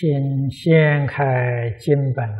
请掀开经本，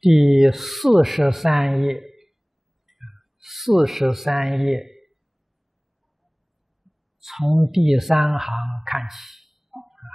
第四十三页，四十三页，从第三行看起。啊。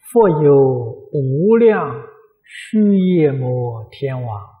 复有无量须夜摩天王，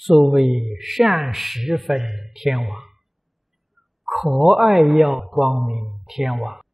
所谓善十分天王，可爱耀光明天王，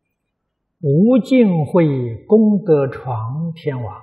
无尽慧功德床天王，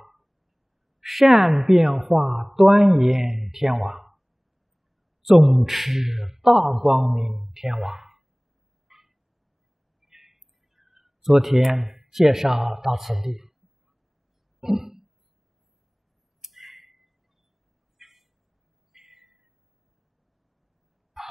善变化端严天王，总持大光明天王。昨天介绍到此地。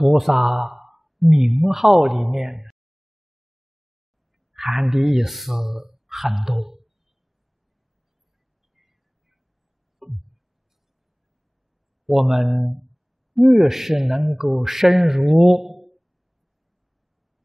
菩萨名号里面含的意思很多，我们越是能够深入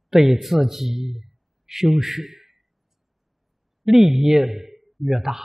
对自己修学利益越大。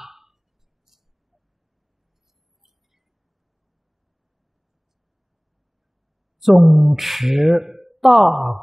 总持大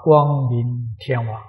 光明天王，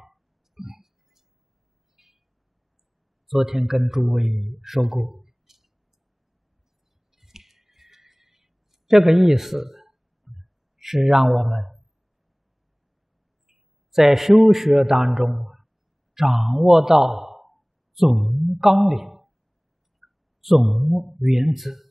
昨天跟诸位说过，这个意思是让我们在修学当中掌握到总纲领、总原则。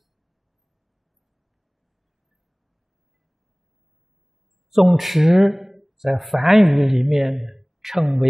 总持在梵语里面称为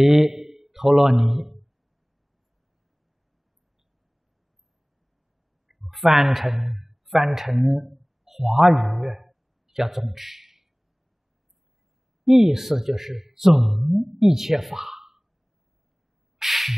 陀罗尼，翻成翻成华语叫总持，意思就是总一切法，持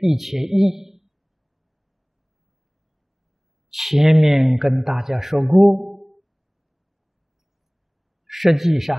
一切义。前面跟大家说过。实际上，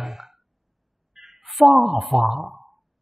法法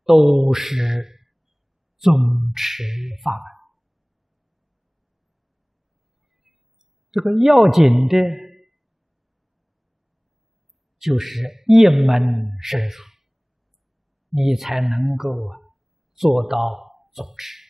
都是总持法门。这个要紧的，就是一门深入，你才能够做到总持。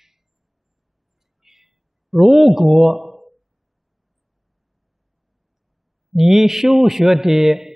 如果你修学的，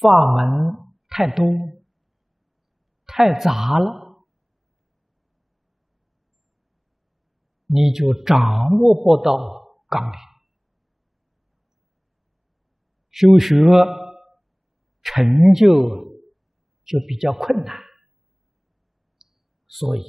法门太多，太杂了，你就掌握不到纲领，修学成就就比较困难。所以，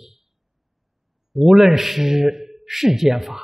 无论是世间法，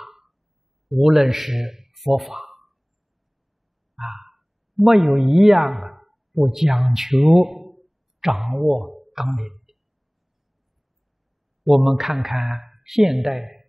无论是佛法，啊，没有一样啊。不讲求掌握纲领我们看看现代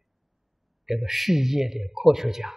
这个世界的科学家，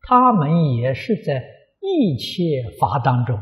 他们也是在一切法当中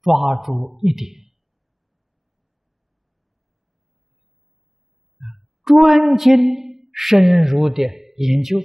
抓住一点，专精深入的研究，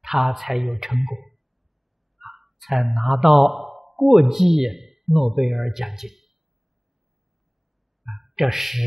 他才有成果。才拿到国际诺贝尔奖金，啊，这是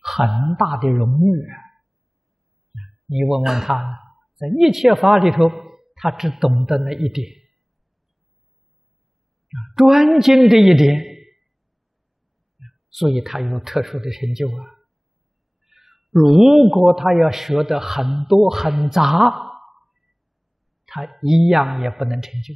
很大的荣誉啊！你问问他，在一切法里头，他只懂得那一点，啊，专精这一点，所以他有特殊的成就啊。如果他要学的很多很杂，他一样也不能成就。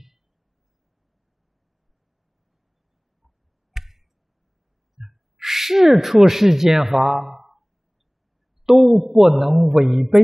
事出世间法都不能违背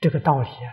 这个道理啊！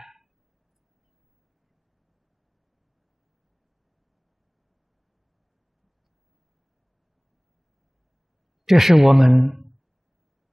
这是我们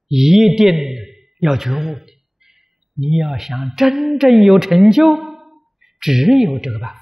一定要觉悟的。你要想真正有成就，只有这个办法。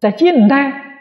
在近代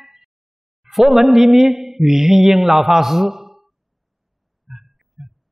佛门里面，元婴老法师，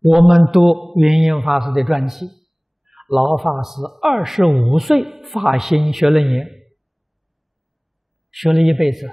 我们读元婴法师的传记，老法师二十五岁发心学楞严，学了一辈子。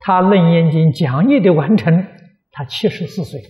他《楞严经》讲义的完成，他七十四岁，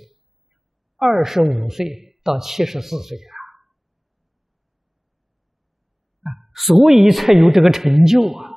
二十五岁到七十四岁啊，啊，所以才有这个成就啊。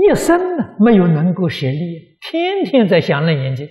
一生呢没有能够舍利，天天在想《楞严经》，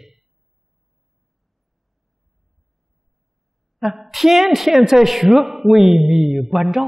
啊，天天在学微密关照。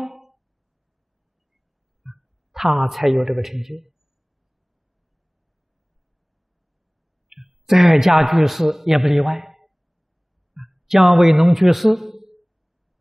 他才有这个成就。在家居士也不例外。姜维农居士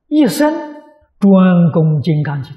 一生专攻《金刚经》，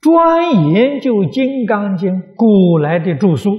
专研究《金刚经》古来的著书。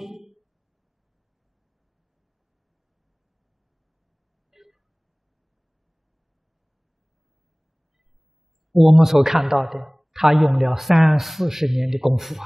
我们所看到的。他用了三四十年的功夫啊，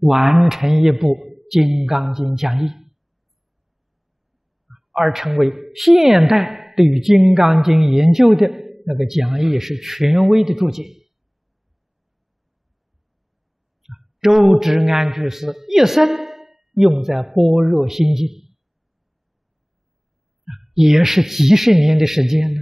完成一部《金刚经》讲义，而成为现代对于《金刚经》研究的那个讲义是权威的注解。周之安居士一生用在《般若心经》，也是几十年的时间呢。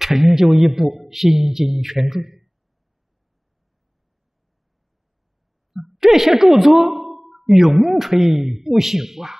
成就一部《心经全注》，这些著作永垂不朽啊！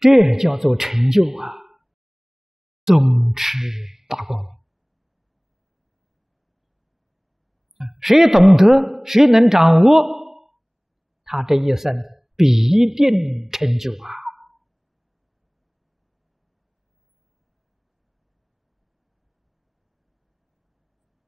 这叫做成就啊，总持大光明。谁懂得，谁能掌握，他这一生必定成就啊！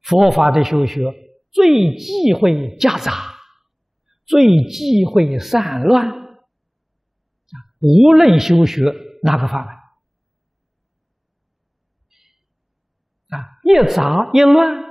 佛法的修学最忌讳夹杂，最忌讳散乱。无论修学哪个法门，啊，一杂一乱，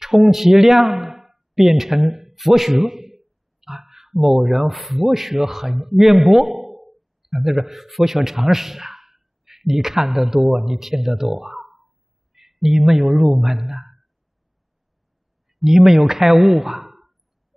充其量变成佛学。啊，某人佛学很渊博，啊，这个佛学常识啊，你看得多，你听得多啊，你没有入门呐。你没有开悟啊！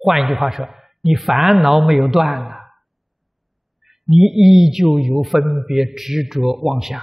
换一句话说，你烦恼没有断呢，你依旧有分别执着妄想，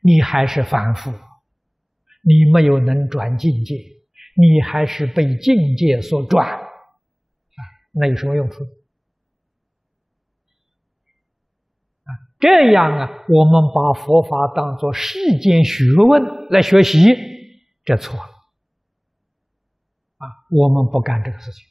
你还是凡夫，你没有能转境界，你还是被境界所转，啊，那有什么用处？啊，这样啊，我们把佛法当作世间学问来学习，这错了。啊，我们不干这个事情。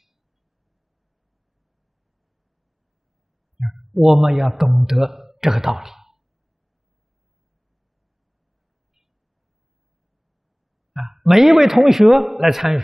我们要懂得这个道理。每一位同学来参与，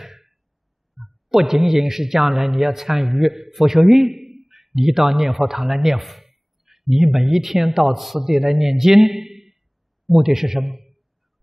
不仅仅是将来你要参与佛学院，你到念佛堂来念佛，你每一天到此地来念经，目的是什么？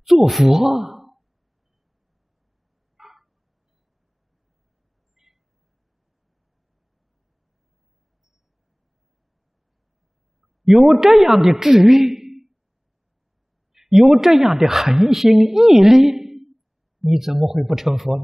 做佛。有这样的志愿，有这样的恒心毅力，你怎么会不成佛呢？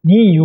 你有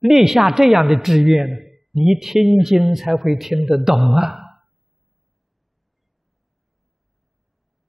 立下这样的志愿，你听经才会听得懂啊！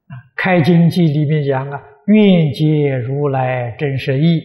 《开经记》里面讲啊，“愿解如来真实义”，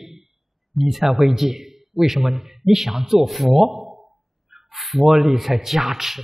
你才会解。为什么呢？你想做佛。佛力才加持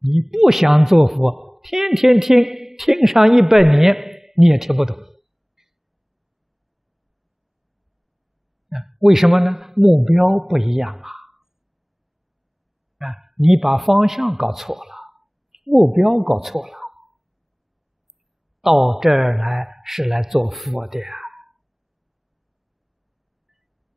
你，不想做佛，天天听听上一百年，你也听不懂。啊，为什么呢？目标不一样啊！啊，你把方向搞错了，目标搞错了。到这儿来是来做佛的啊。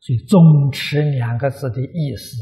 所以“宗持”两个字的意思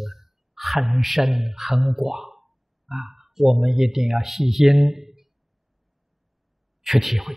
很深很广啊。我们一定要细心去体会。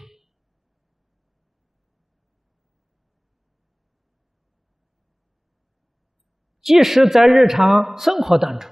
即使在日常生活当中，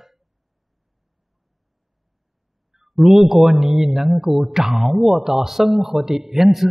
如果你能够掌握到生活的原则，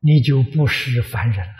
你就不是凡人了。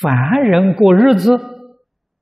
凡人过日子，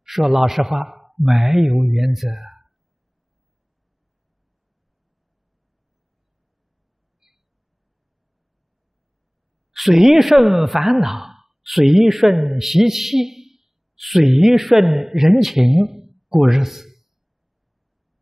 说老实话，没有原则，随顺烦恼，随顺习气，随顺人情过日子，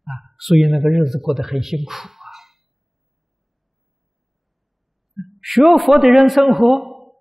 啊，所以那个日子过得很辛苦啊。学佛的人生活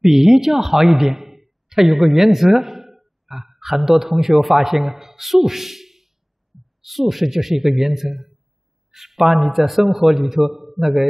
比较好一点。他有个原则，很多同学发现啊，素食，素食就是一个原则，把你在生活里头那个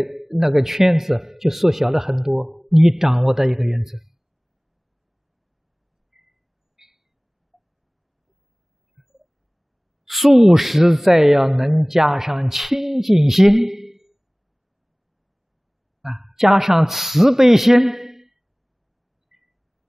那个圈子就缩小了很多。你掌握的一个原则，素食再要能加上清净心啊，加上慈悲心。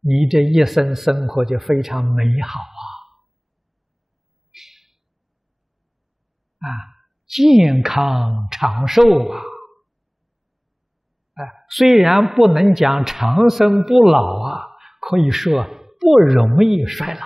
你这一生生活就非常美好啊！啊，健康长寿啊！哎，虽然不能讲长生不老啊，可以说不容易衰老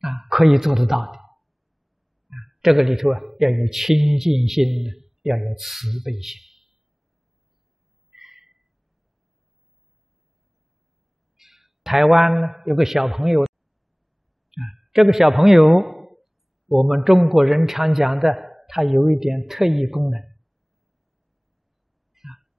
啊，可以做得到的。这个里头啊，要有清净心，要有慈悲心。台湾有个小朋友，啊，这个小朋友，我们中国人常讲的，他有一点特异功能，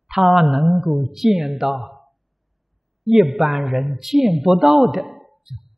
他能够见到一般人见不到的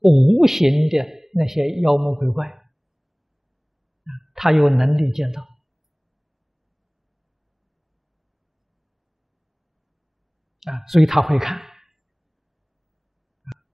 无形的那些妖魔鬼怪，啊，他有能力见到，啊，所以他会看。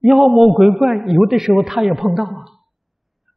妖魔鬼怪有的时候他也碰到啊，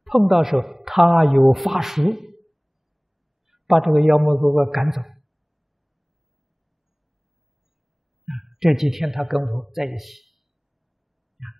碰到时候他有法术，把这个妖魔鬼怪赶走。这几天他跟我在一起，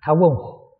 他问我，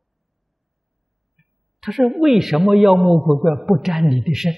他说为什么妖魔鬼怪不沾你的身？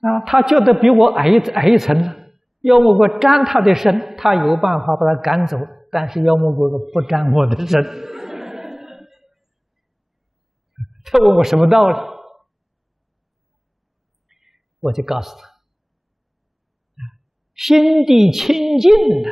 啊，他觉得比我矮一矮一层了。妖魔鬼沾他的身，他有办法把他赶走，但是妖魔鬼怪不沾我的身。他问我什么道理，我就告诉他：心地清净的，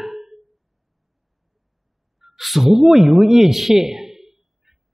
所有一切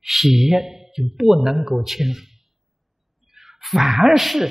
邪就不能够侵入；凡是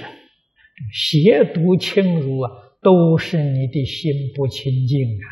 邪毒侵入啊。都是你的心不清净啊！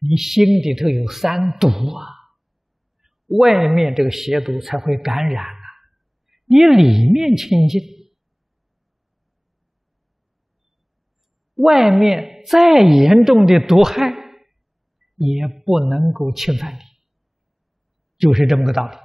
你心里头有三毒啊，外面这个邪毒才会感染啊。你里面清净，外面再严重的毒害也不能够侵犯你，就是这么个道理。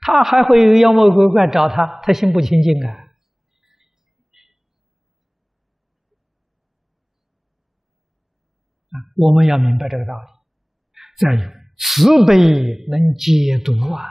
他还会有妖魔鬼怪找他，他心不清净啊。我们要明白这个道理。再有，慈悲能解毒啊，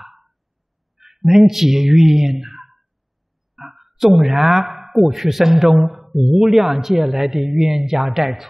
能解冤呐！啊，纵然过去生中无量劫来的冤家债主，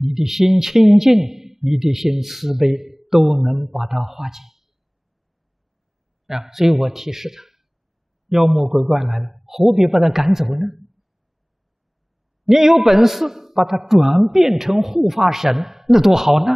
你的心清净，你的心慈悲，都能把它化解。啊，所以我提示他：妖魔鬼怪来了，何必把他赶走呢？你有本事把它转变成护法神，那多好呢！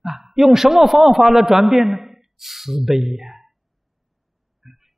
啊，用什么方法来转变呢？慈悲呀！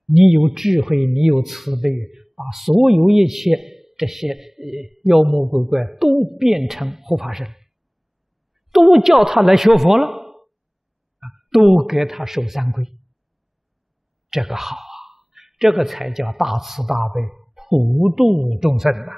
你有智慧，你有慈悲，把所有一切这些妖魔鬼怪都变成护法神，都叫他来学佛了。啊，都给他受三皈，这个好，这个才叫大慈大悲，普度众生呐。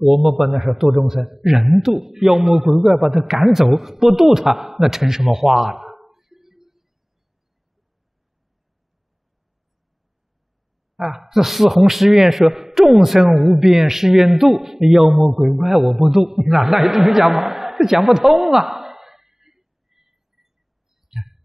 我们不能说度众生，人度妖魔鬼怪把他赶走，不度他，那成什么话了？啊，这四弘誓愿说众生无边誓愿度，妖魔鬼怪我不度，那那这么讲吗？这讲不通啊！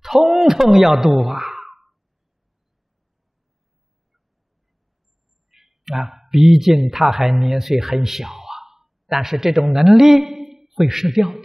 通通要度啊！啊，毕竟他还年岁很小啊，但是这种能力会失掉的。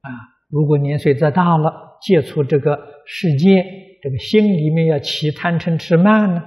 啊，如果年岁再大了，接触这个世界，这个心里面要起贪嗔痴慢呢，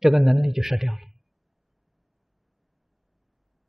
这个能力就失掉了。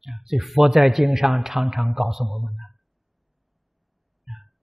啊，所以佛在经上常常告诉我们呢。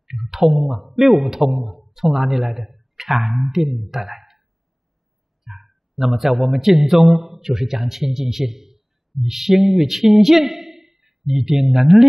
这个通啊，六通啊，从哪里来的？禅定得来。那么在我们经中就是讲清净心，你心越清净，你的能力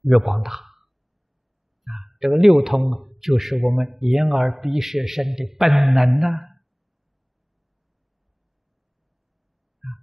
越广大啊。这个六通，就是我们眼耳鼻舌身的本能呐。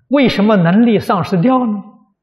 为什么能力丧失掉呢？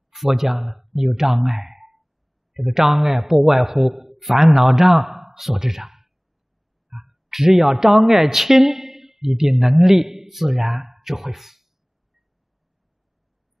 佛讲了，你有障碍，这个障碍不外乎。烦恼障所致障，啊，只要障碍轻，你的能力自然就恢复。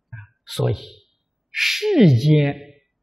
啊，所以世间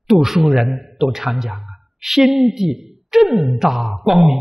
读书人都常讲啊，心地正大光明，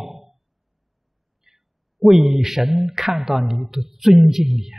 鬼神看到你都尊敬你啊，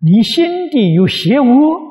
你心地有邪恶。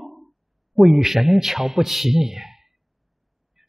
鬼神瞧不起你，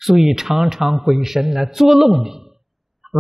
所以常常鬼神来捉弄你，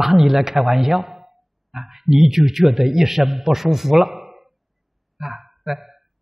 拿你来开玩笑，啊，你就觉得一身不舒服了，啊，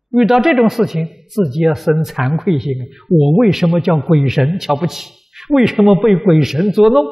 遇到这种事情，自己要生惭愧心。我为什么叫鬼神瞧不起？为什么被鬼神捉弄？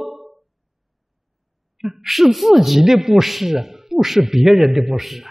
是自己的不是，不是别人的不是啊！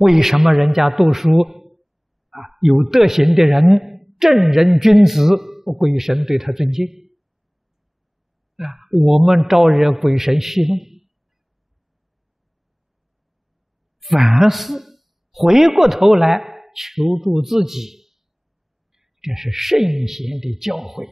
为什么人家读书？啊，有德行的人，正人君子，鬼神对他尊敬。啊，我们招惹鬼神戏弄，凡事回过头来求助自己，这是圣贤的教诲呀。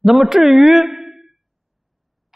那么至于。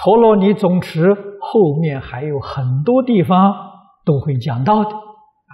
陀罗尼总持后面还有很多地方都会讲到的啊，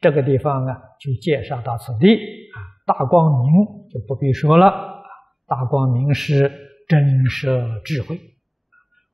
这个地方啊就介绍到此地啊。大光明就不必说了，大光明是真实智慧。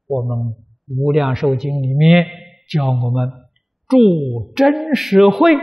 我们《无量寿经》里面教我们住真实慧，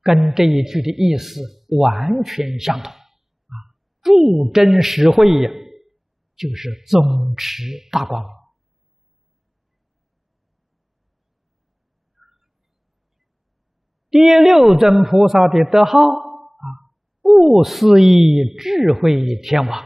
跟这一句的意思完全相同啊。住真实慧呀。就是总持大光明，第六尊菩萨的德号啊，不思议智慧天王。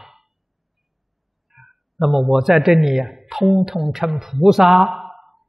那么我在这里呀，通通称菩萨，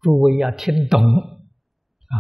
诸位要听懂啊。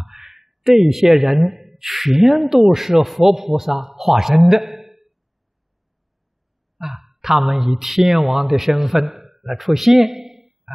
这些人全都是佛菩萨化身的啊。他们以天王的身份来出现，啊，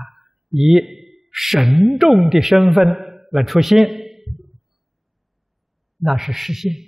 以神众的身份来出现，那是实现的。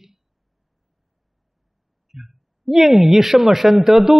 应以什么身得度，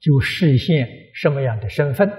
就实现什么样的身份。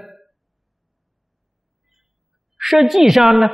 实际上呢，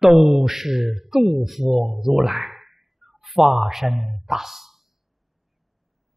都是诸佛如来化身大事。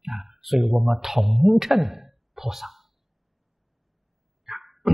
啊，所以我们同称菩萨，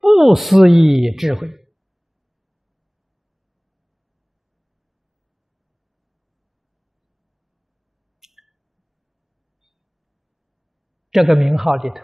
不思议智慧，这个名号里头，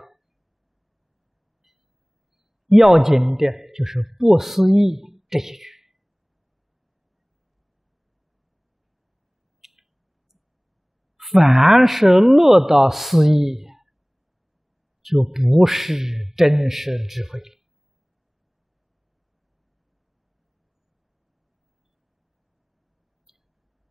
要紧的就是“不思议”这一句。凡是落到思意，就不是真实智慧。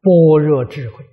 般若智慧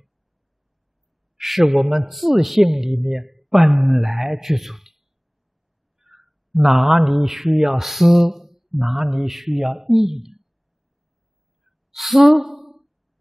是我们自信里面本来具足的，哪里需要思，哪里需要意呢？思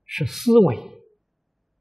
是思维，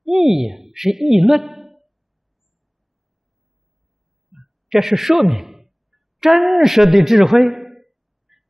意是议论，这是说明真实的智慧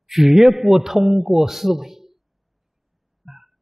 绝不通过思维。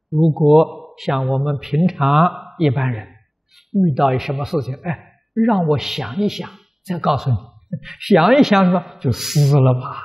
如果。像我们平常一般人遇到什么事情，哎，让我想一想，再告诉你，想一想什么就死了吧。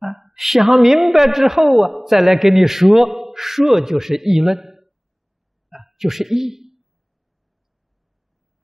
啊，想明白之后啊，再来跟你说，说就是议论，啊，就是议，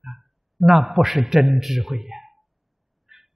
啊，那不是真智慧呀，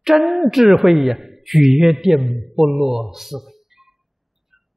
真智慧呀。决定不落思维，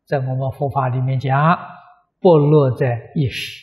在我们佛法里面讲，不落在意识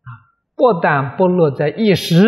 啊，不但不落在意识，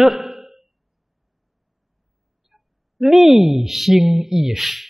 立心意识。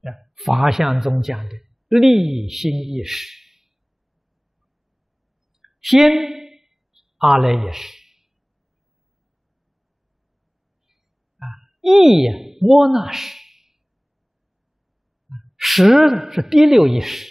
啊，法相中讲的立心意识，心阿赖耶识。意摩那识，识是第六意识，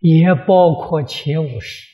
也包括前五识。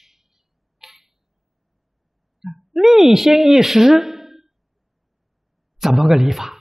立心一识怎么个理法？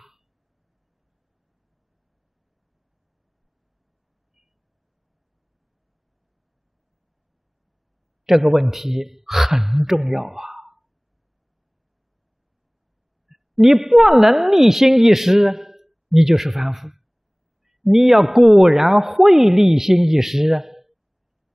这个问题很重要啊！你不能立心一时，你就是凡夫。你要果然会立心一时，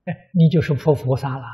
哎，你就是佛菩萨了。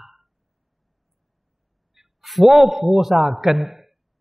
佛菩萨跟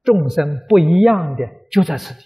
众生不一样的就在此地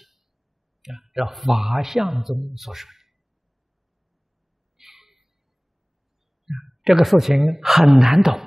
啊，这法相中所说的。这个事情很难懂，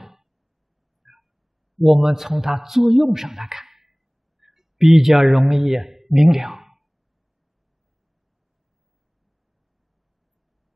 我们从它作用上来看。比较容易明了。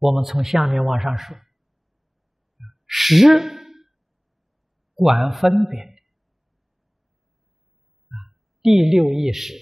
我们从下面往上说，识管分别啊，第六意识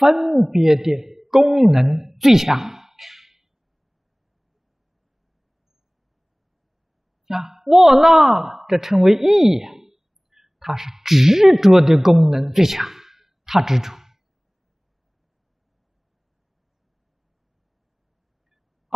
分别的功能最强啊，莫那这称为意，它是执着的功能最强。它执着，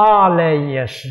阿赖耶识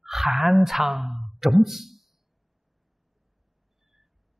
含藏种子，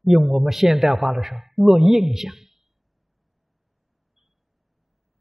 用我们现代化的时候，落印象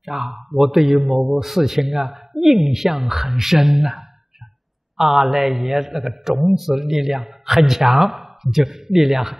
啊！我对于某个事情啊，印象很深呐。阿赖耶那个种子力量很强，就力量很，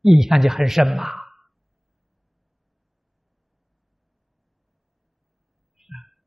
印象就很深嘛。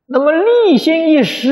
那么立心一时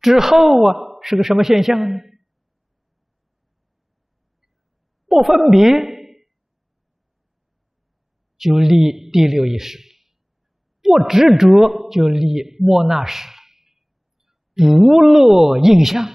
之后啊，是个什么现象呢？不分别就立第六意识，不执着就立莫那识，不落印象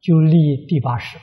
就立第八识。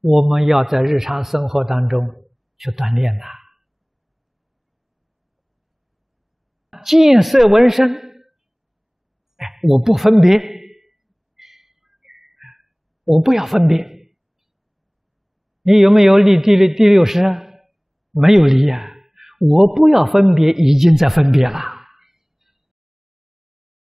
我们要在日常生活当中去锻炼它，见色闻声，哎，我不分别，我不要分别。你有没有立第六第六识？没有离呀，我不要分别，已经在分别了。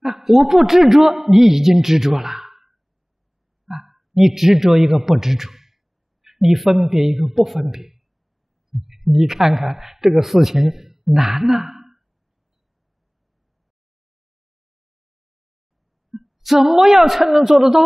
啊，我不执着，你已经执着了。你执着一个不执着，你分别一个不分别，你看看这个事情难呐？怎么样才能做得到？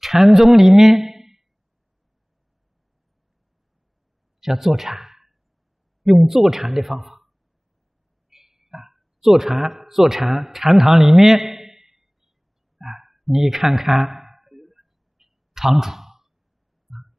禅宗里面叫坐禅，用坐禅的方法，坐禅坐禅禅堂里面啊，你看看堂主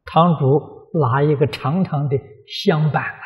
堂主拿一个长长的香板啊，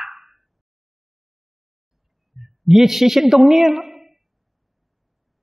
你起心动念了，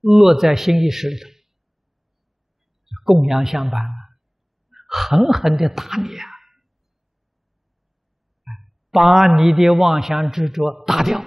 落在心意识里头，供养香板。狠狠的打你啊！把你的妄想执着打掉。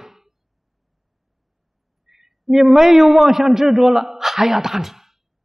你没有妄想执着了，还要打你，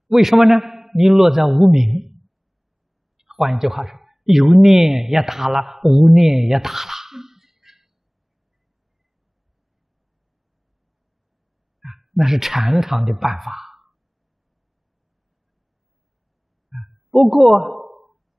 为什么呢？你落在无名。换一句话说，有念也打了，无念也打了。那是禅堂的办法。不过。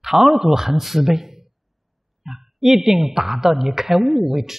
堂主很慈悲，啊，一定打到你开悟为止。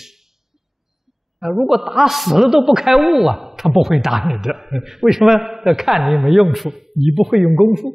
啊，如果打死了都不开悟啊，他不会打你的。为什么？他看你没用处，你不会用功夫。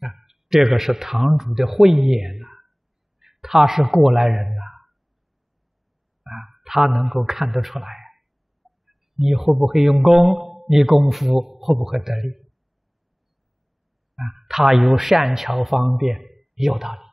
啊，这个是堂主的慧眼呐，他是过来人呐，啊，他能够看得出来，你会不会用功，你功夫会不会得力。啊，他有善巧方便，有道理。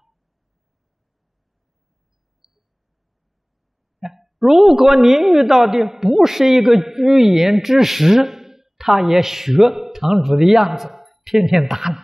如果你遇到的不是一个居延之时，他也学堂主的样子，天天打你，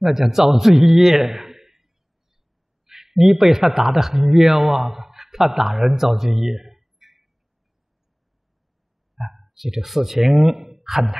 那叫造罪业。你被他打得很冤枉，他打人造罪业。啊，这个事情很难。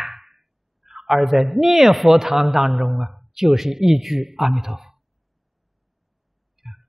而在念佛堂当中啊，就是一句阿弥陀佛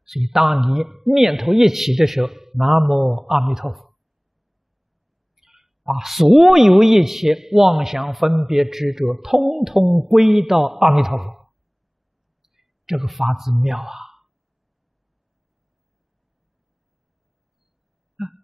所以当你念头一起的时候，南无阿弥陀佛，把所有一切妄想分别执着，通通归到阿弥陀佛。这个法子妙啊！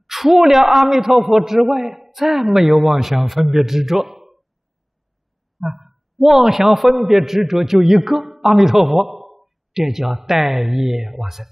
除了阿弥陀佛之外，再没有妄想分别执着。啊妄想分别执着就一个阿弥陀佛，这叫待业往生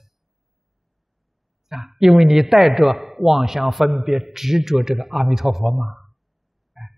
啊！因为你带着妄想分别执着这个阿弥陀佛嘛，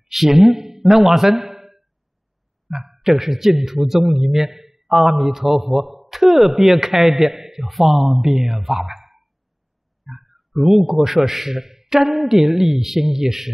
行能往生啊！这个是净土宗里面阿弥陀佛特别开的叫方便法门啊！如果说是真的立心一时，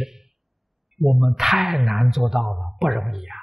我们太难做到了，不容易啊！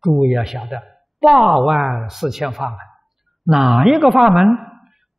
诸位要晓得，八万四千法门，哪一个法门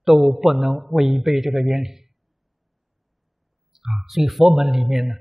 都不能违背这个原理啊！所以佛门里面呢，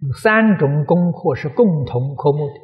有三种功课是共同科目的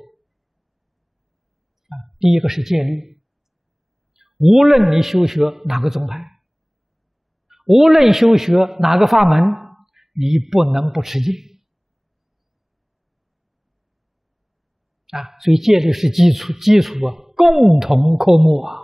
啊。第一个是戒律，无论你修学哪个宗派，无论修学哪个法门，你不能不持戒。啊，所以戒律是基础，基础啊，共同科目啊，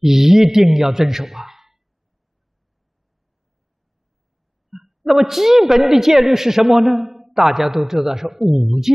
一定要遵守啊。那么基本的戒律是什么呢？大家都知道是五戒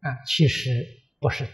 啊，其实不是的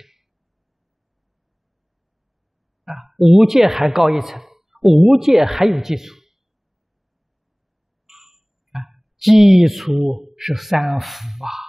啊，五戒还高一层，五戒还有基础啊，基础是三福啊。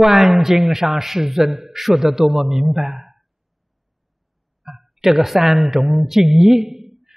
观经上世尊说的多么明白啊！这个三种敬业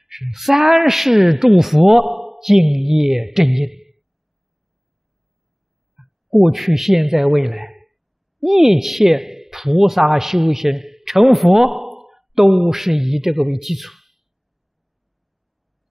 是三世诸佛敬业正因，过去、现在、未来，一切菩萨修行成佛，都是以这个为基础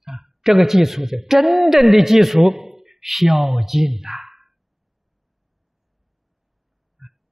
啊！这个基础是真正的基础，孝敬啊！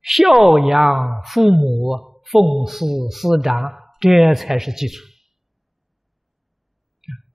孝养父母，奉事师长，这才是基础。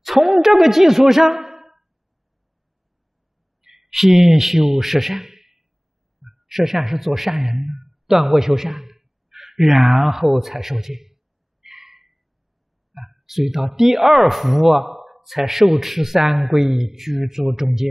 从这个基础上，先修十善，十善是做善人，断恶修善，然后才受戒。啊，所以到第二福啊，才受持三规，居住中戒。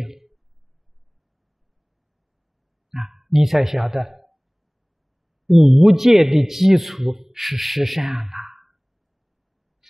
你才晓得五戒的基础是十善呐，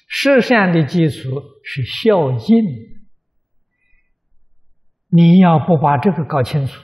十善的基础是孝敬。你要不把这个搞清楚，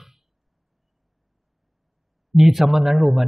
你怎么能入门？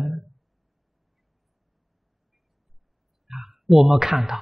啊，我们看到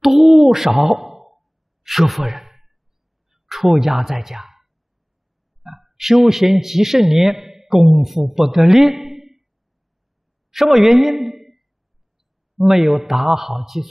多少学佛人出家在家，啊，修行几十年，功夫不得力，什么原因？没有打好基础，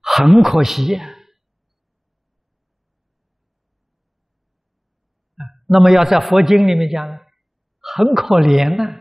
很可惜呀。那么要在佛经里面讲，很可怜呐。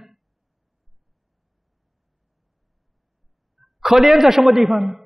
可怜在什么地方呢？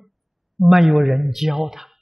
没有人教他。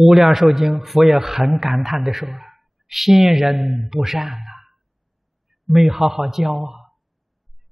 无量寿经佛也很感叹的说：“先人不善呐，没好好教啊，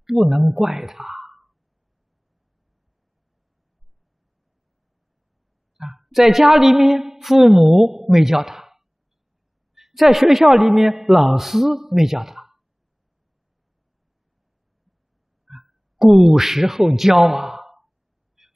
不能怪他啊。”在家里面，父母没教他；在学校里面，老师没教他。古时候教啊，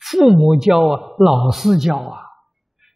父母教啊，老师教啊。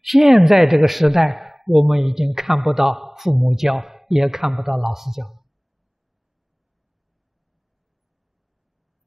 现在这个时代，我们已经看不到父母教，也看不到老师教。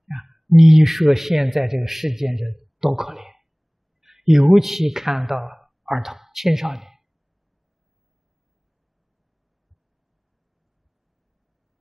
啊，你说现在这个世间人多可怜！尤其看到儿童、青少年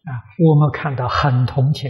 啊，我们看到很同情，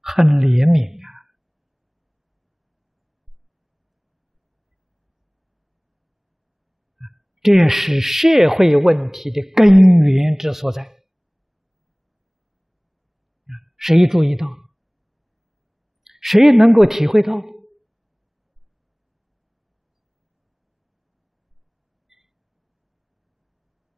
很怜悯啊，这是社会问题的根源之所在。谁注意到？谁能够体会到？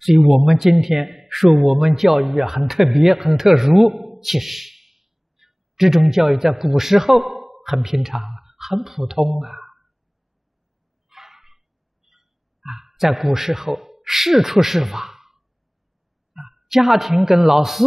所以我们今天说我们教育啊很特别、很特殊，其实这种教育在古时候很平常、很普通啊。啊，在古时候，事出事法，啊，家庭跟老师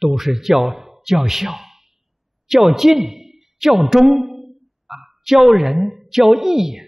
都是教教孝、教敬、教忠，啊，教人、教义，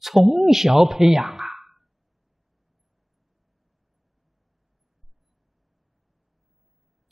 从小培养啊。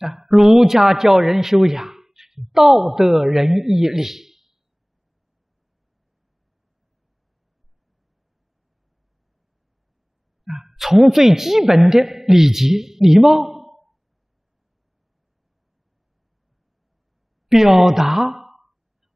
啊，儒家教人修养，道德仁义礼啊，从最基本的礼节、礼貌，表达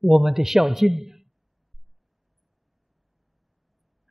我们的孝敬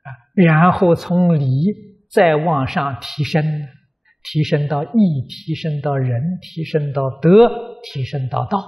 啊，然后从礼再往上提升。提升到义，提升到仁，提升到德，提升到道。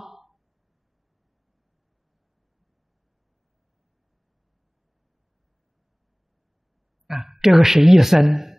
啊，这个是一生，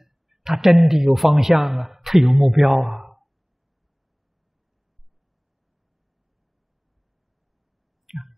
他真的有方向啊，他有目标啊。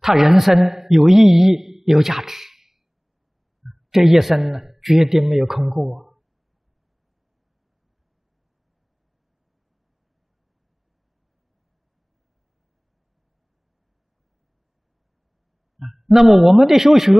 他人生有意义、有价值，这一生呢，绝对没有空过。那么我们的修学，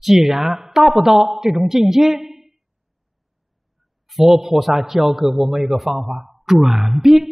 既然达不到这种境界，佛菩萨教给我们一个方法：转变。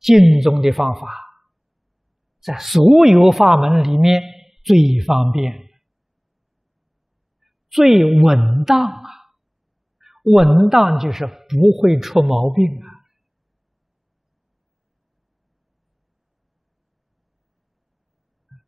净宗的方法，在所有法门里面最方便、最稳当啊！稳当就是不会出毛病啊！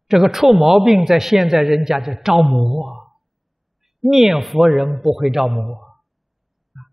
这个出毛病，在现在人家就着魔，念佛人不会着魔，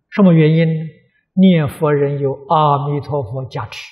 什么原因呢？念佛人有阿弥陀佛加持，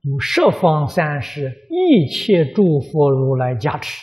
有十方三世一切诸佛如来加持，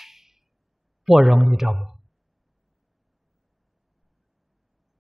不容易着魔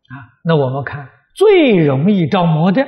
啊。那我们看最容易着魔的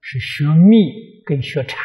是学密跟学禅，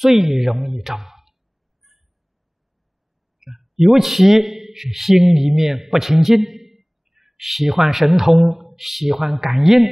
最容易着魔的，尤其是心里面不清净，喜欢神通，喜欢感应。啊，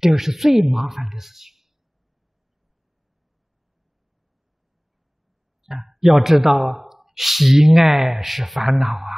这个是最麻烦的事情。啊，要知道喜爱是烦恼啊，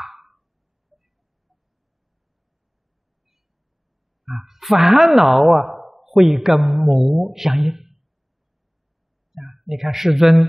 啊，烦恼啊会跟魔相应。啊，你看世尊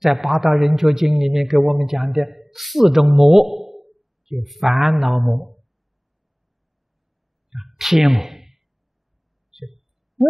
在《八大人觉经》里面给我们讲的四种魔，就烦恼魔，天魔，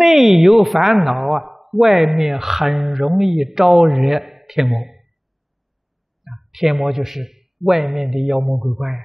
内有烦恼啊，外面很容易招惹天魔啊。天魔就是外面的妖魔鬼怪啊，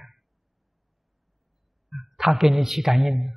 他给你起感应的，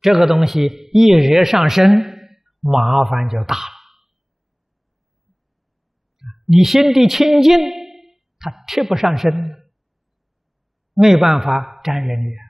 这个东西一惹上身，麻烦就大了。你心地清净，他贴不上身，没办法沾染你啊。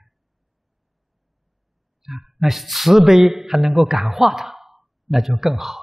那慈悲还能够感化他，那就更好。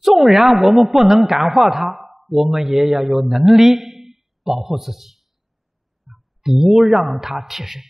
纵然我们不能感化他，我们也要有能力保护自己，不让他贴身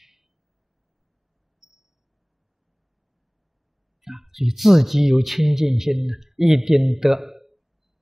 啊！所以自己有清净心呢，一定得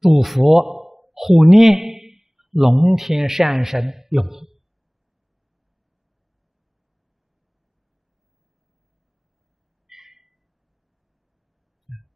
诸佛护念、龙天善神拥护。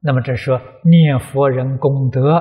那么这说念佛人功德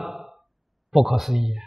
不可思议啊！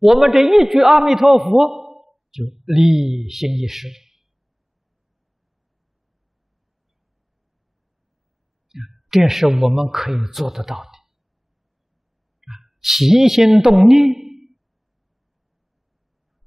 我们这一句阿弥陀佛就立心一时这是我们可以做得到的啊！起心动念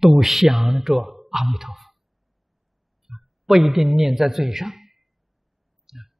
都想着阿弥陀佛不一定念在嘴上。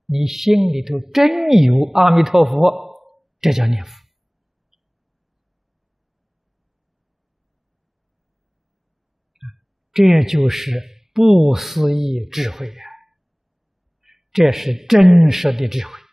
你心里头真有阿弥陀佛，这叫念佛。这就是不思议智慧呀！这是真实的智慧。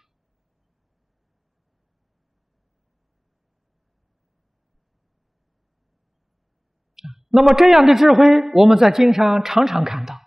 那么这样的智慧，我们在经上常常看到，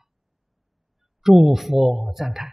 诸佛赞叹。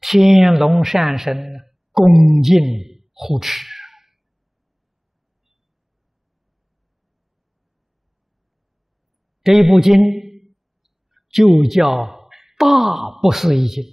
天龙善神恭敬护持，这一部经就叫大不思议经，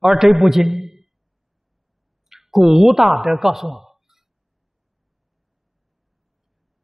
而这部经，古大德告诉我。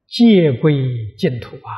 戒归净土啊！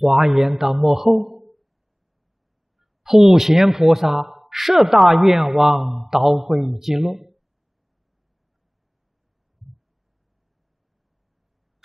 华严到幕后，普贤菩萨十大愿望导归极乐，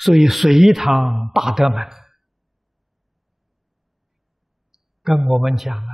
所以隋唐大德们跟我们讲啊，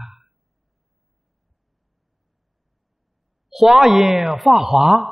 华严法华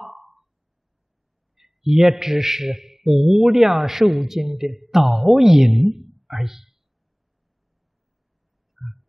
也只是。无量寿经的导引而已。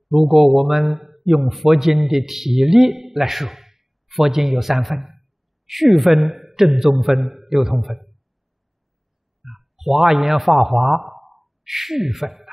如果我们用佛经的体例来说，佛经有三分：序分、正宗分、流通分。华严法华续分呐，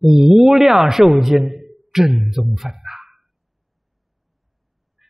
无量寿经正宗分呐，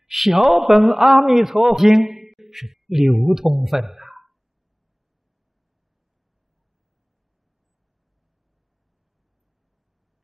小本阿弥陀经是流通分呐。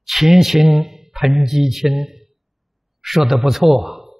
勤勤彭基清说的不错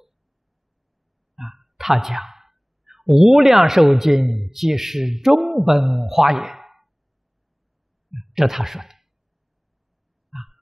啊，他讲《无量寿经》即是中本华严，这他说的。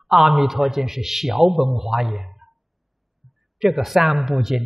阿弥陀经是小本华严，这个三部经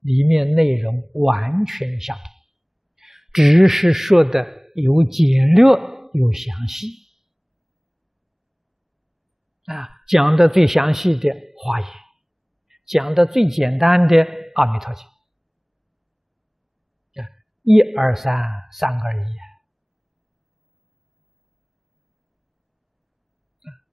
里面内容完全相同，只是说的有简略有详细。啊，讲的最详细的华严，讲的最简单的阿弥陀经，一二三，三个而已。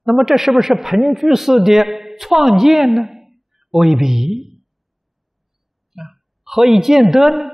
那么这是不是彭居士的创建呢？未必。啊，何以见得呢？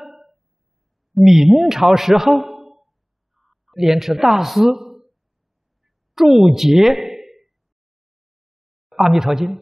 明朝时候，莲池大师注解《阿弥陀经》，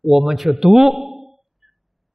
我们去读《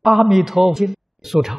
阿弥陀经》苏抄，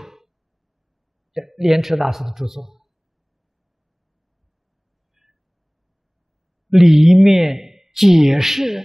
这莲池大师的著作里面。解释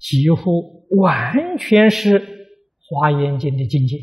几乎完全是《华严经》的境界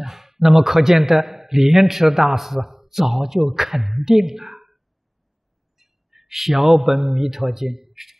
啊，那么可见的莲池大师早就肯定了，小本弥陀经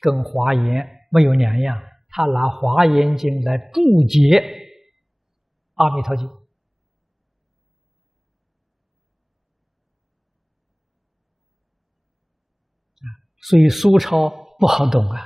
跟华严没有两样，他拿华严经来注解阿弥陀经。所以苏超不好懂啊！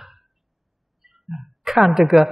看这个《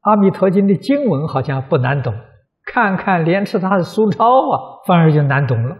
阿弥陀经》的经文好像不难懂，看看莲池大的苏超啊，反而就难懂了。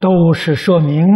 都是说明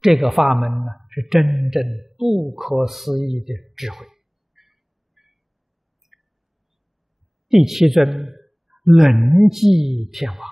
这个法门呢，是真正不可思议的智慧。第七尊人际天王。啊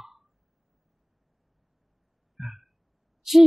寂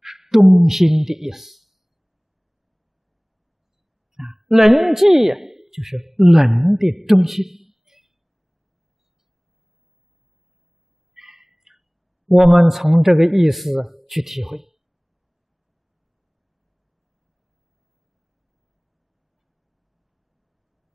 是中心的意思啊，人寂呀，就是人的中心。我们从这个意思去体会，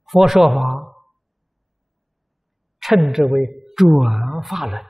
佛说法称之为转法轮。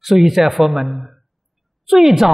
所以在佛门，最早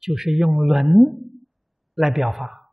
就是用轮来表法，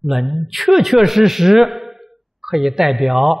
轮确确实实可以代表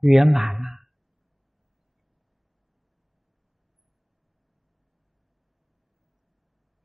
圆满了。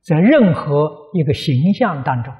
在任何一个形象当中，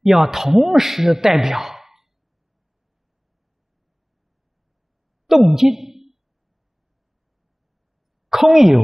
要同时代表。动静、空有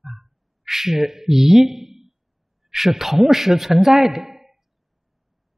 啊，是一，是同时存在的，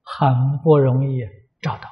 很不容易找到。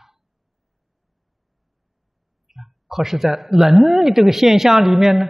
可是，在人的这个现象里面呢，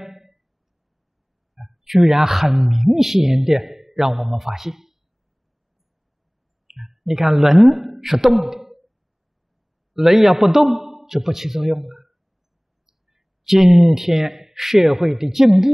居然很明显的让我们发现。你看，人是动的。人要不动就不起作用了。今天社会的进步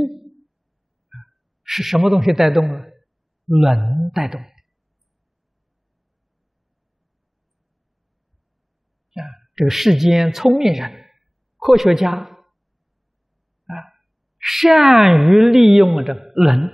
是什么东西带动了？能带动。啊，这个世间聪明人、科学家啊，善于利用这人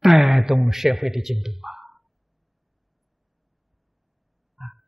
带动社会的进步啊。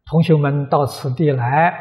同学们到此地来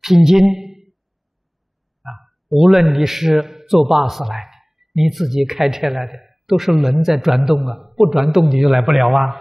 听经啊，无论你是坐巴士来的，你自己开车来的，都是轮在转动啊，不转动你就来不了啊！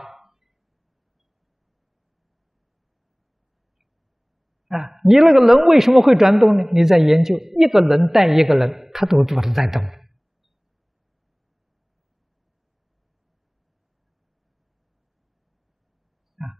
啊，你那个轮为什么会转动呢？你在研究一个轮带一个轮，它都把它在动啊。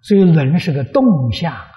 所以人是个动向啊，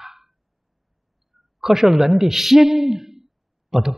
可是人的心不动，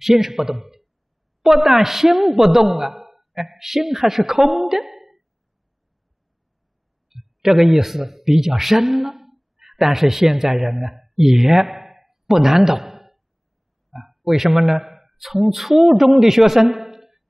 心是不动的。不但心不动啊，哎，心还是空的。这个意思比较深了。但是现在人呢也不难懂啊？为什么呢？从初中的学生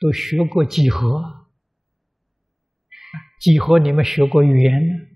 都学过几何，几何你们学过圆？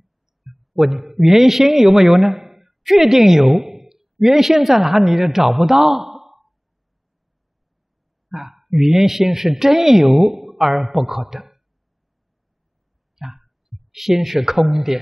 问圆心有没有呢？决定有，圆心在哪里呢？找不到啊！圆心是真有而不可得啊，心是空的。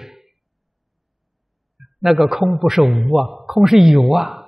那个空不是无啊，空是有啊。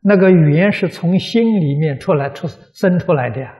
那个缘是从心里面出来、出生出来的呀。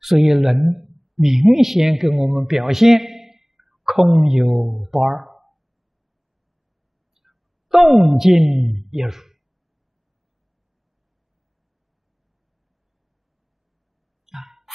所以能明显给我们表现空有不二，动静也如。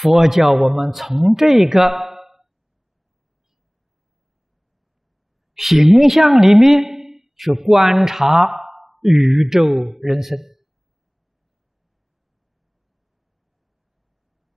佛教我们从这个。形象里面去观察宇宙人生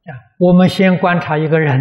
啊，我们先观察一个人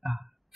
啊。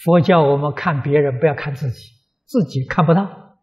佛教我们看别人，不要看自己，自己看不到，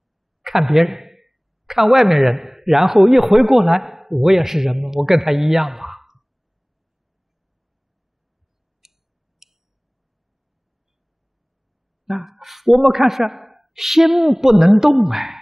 看别人，看外面人，然后一回过来，我也是人嘛，我跟他一样嘛。啊，我们看是心不能动哎，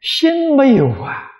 心没有啊，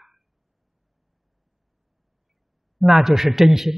那就是真心。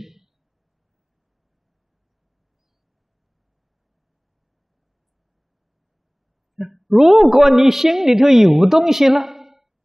如果你心里头有东西了，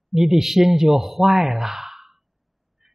你的心就坏了，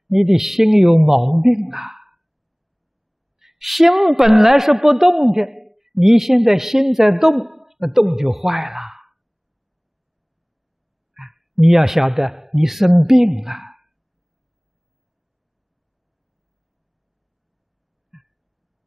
你的心有毛病了。心本来是不动的。你现在心在动，那动就坏了。你要晓得，你生病了。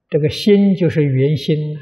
这个心就是圆心呐，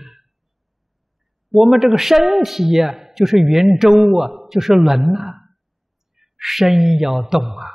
我们这个身体呀，就是圆周啊，就是轮呐。身要动啊，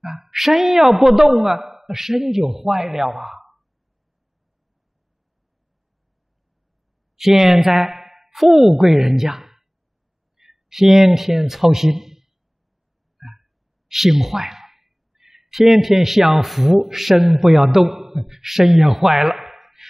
啊，身要不动啊，身就坏了啊。现在富贵人家，天天操心，啊，心坏了；天天享福，身不要动，身也坏了。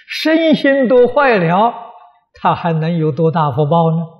身心都坏了，他还能有多大福报呢？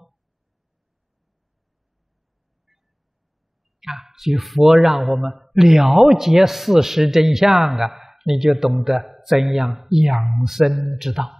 啊，所以佛让我们了解事实真相啊，你就懂得怎样养生之道。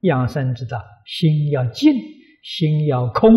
养生之道，心要静，心要空。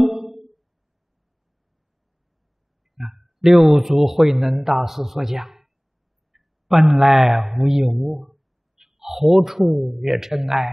啊，六祖慧能大师所讲：“本来无一物，何处惹尘埃？”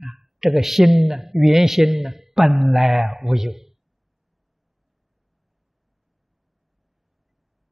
啊，啊，这个心呢，原心呢，本来无有。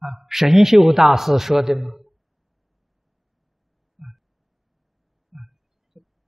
啊，神秀大师说的嘛。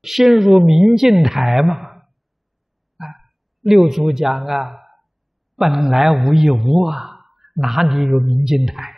心如明镜台嘛，啊，六祖讲啊，本来无一物啊，哪里有明镜台呀？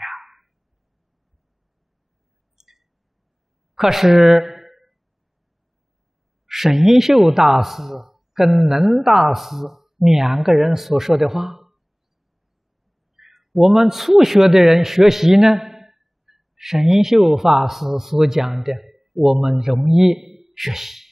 可是神秀大师跟能大师两个人所说的话，我们初学的人学习呢，神秀法师所讲的，我们容易。学习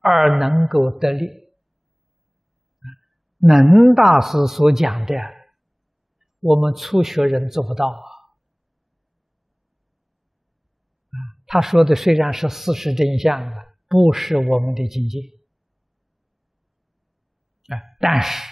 而能够得力，能大师所讲的，我们初学人做不到啊。他说的虽然是事实真相啊，不是我们的境界啊，但是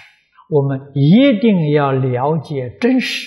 我们一定要了解真实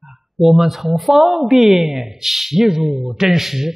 啊。我们从方便起入真实。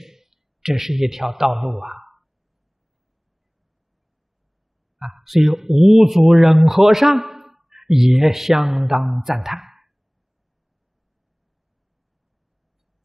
这是一条道路啊！啊，所以五祖忍和尚也相当赞叹。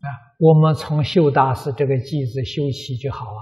啊，我们从修大师这个偈子修起就好啊！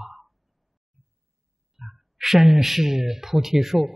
啊，身是菩提树，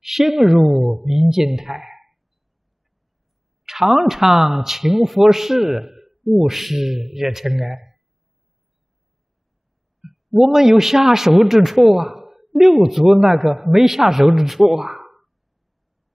心如明镜台，常常勤佛事，勿使惹尘埃。我们有下手之处啊，六祖那个没下手之处啊。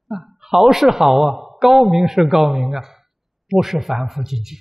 啊，好是好啊，高明是高明啊，不是凡夫境界。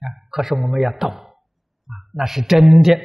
啊，可是我们要懂啊，那是真的，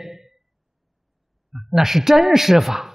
那是真实法。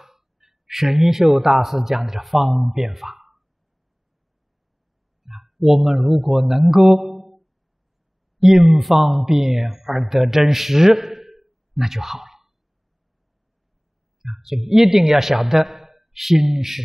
神秀大师讲的是方便法。我们如果能够因方便而得真实，那就好了。所以一定要晓得心是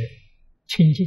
清净，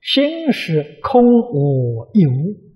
心是空无一物。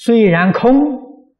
虽然空，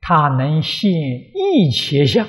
它能现一切相。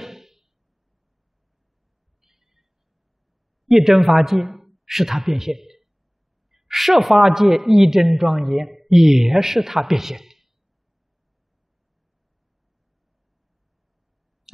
一真法界是它变现的，十法界一真庄严也是它变现的。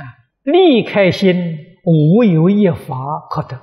啊，离开心，无有一法可得，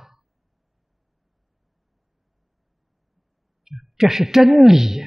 这是真理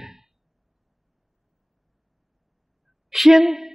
天。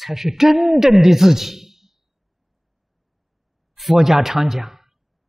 才是真正的自己。佛家常讲，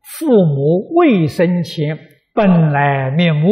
父母未生前本来面目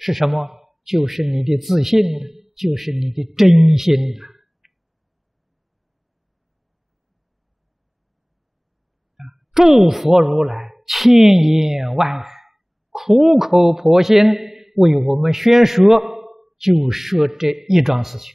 是什么？就是你的自信，就是你的真心啊诸佛如来千言万语，苦口婆心为我们宣说，就说这一桩事情。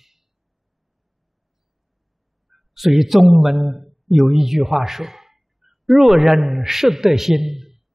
所以宗门有一句话说：“若人识得心，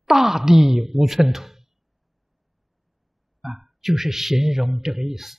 大地无寸土。”啊，就是形容这个意思。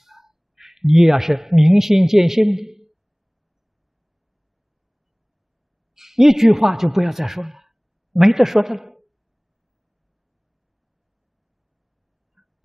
你要是明心见性，一句话就不要再说了，没得说的了。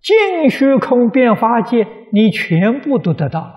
净虚空变化界，你全部都得到了，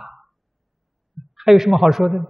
还有什么好说的呢？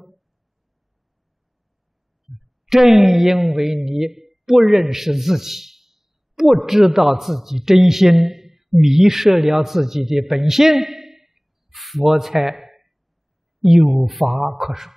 正因为你不认识自己，不知道自己真心，迷失了自己的本性，佛才有法可说。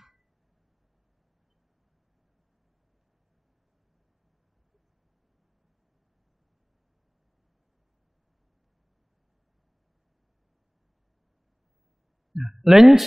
人机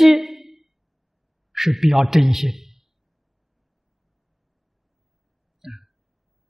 是比较真心。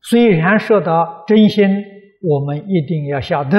虽然说到真心，我们一定要晓得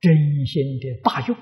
真心的大用。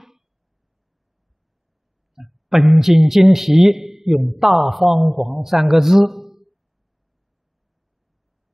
本经经题用“大方广”三个字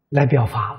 来表法了。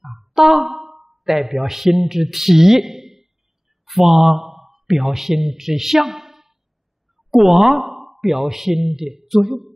啊，大代表心之体，方表心之相，广表心的作用。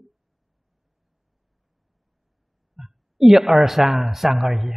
一二三，三二一。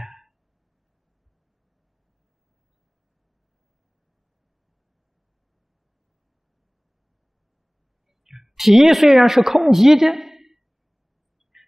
体虽然是空寂的，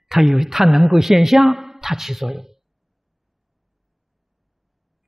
它有它能够现象，它起作用。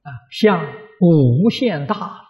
啊，像无限大，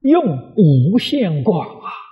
用无限广啊。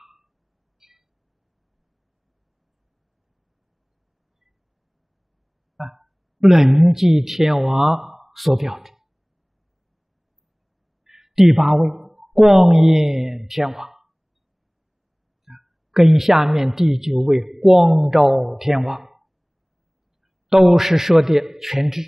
人即天王所表的第八位光焰天王，跟下面第九位光照天王，都是说的全知。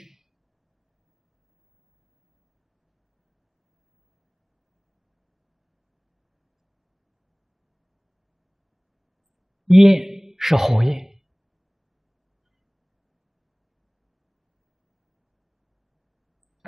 焰是火焰。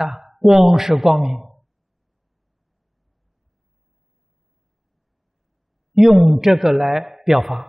啊光是光明。用这个来表法。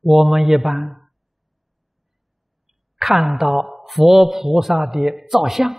我们一般看到佛菩萨的造像。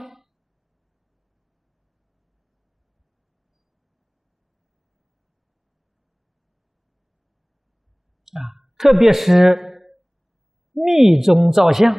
啊特别是密宗造像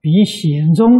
比显宗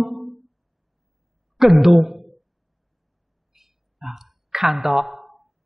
更多啊。看到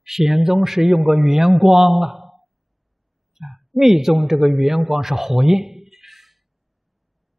显宗是用个圆光啊，啊，密宗这个圆光是火焰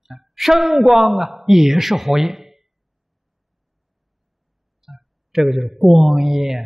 啊，声光啊也是火焰啊，这个就是光焰。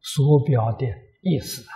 所表的意思，啊，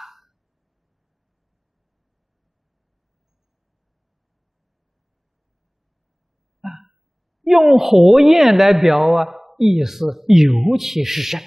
用火焰来表啊，意思尤其是深，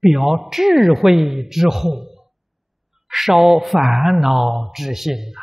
表智慧之火，烧烦恼之心呐，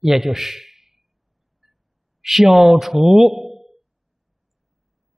也就是。消除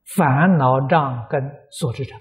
烦恼障根所知障。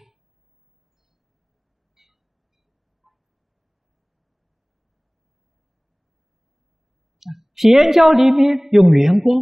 显教里面用圆光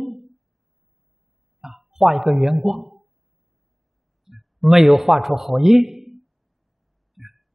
啊，画一个圆光，没有画出火焰，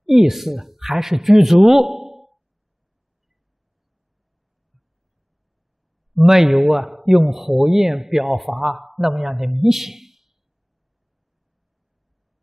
意思还是具足。没有啊，用火焰表法那么样的明显，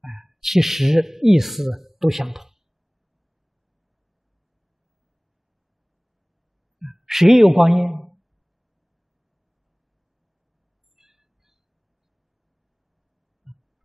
哎，其实意思都相同。谁有光焰？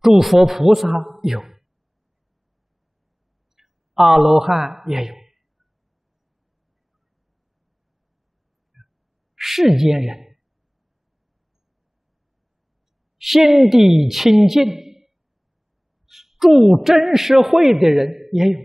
诸佛菩萨有，阿罗汉也有。世间人心地清净，住真实会的人也有，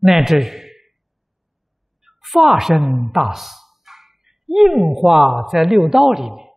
乃至于化身大师硬化在六道里面，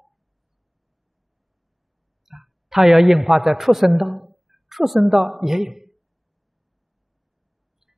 他要硬化在畜生道，畜生道也有。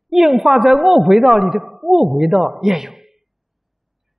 硬化在恶鬼道里的恶鬼道也有，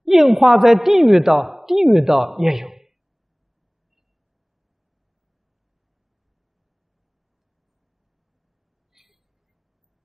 硬化在地狱道地狱道也有，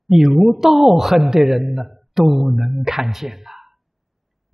有道行的人呢都能看见了，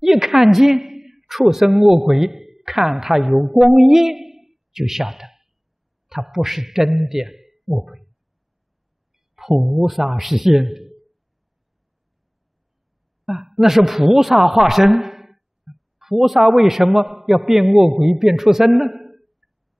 一看见畜生恶鬼，看他有光焰，就晓得他不是真的恶鬼，菩萨是现的。啊，那是菩萨化身。菩萨为什么要变恶鬼、变畜生呢？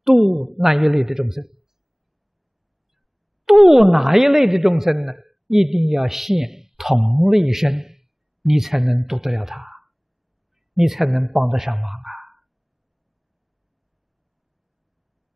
度那一类的众生。度哪一类的众生呢？一定要现同类身，你才能度得了他，你才能帮得上忙啊！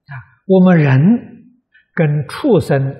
啊，我们人跟畜生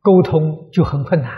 沟通就很困难。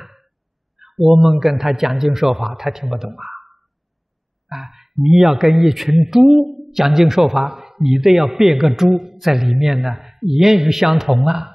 我们跟他讲经说法，他听不懂啊！啊，你要跟一群猪讲经说法，你都要变个猪在里面呢，言语相同啊，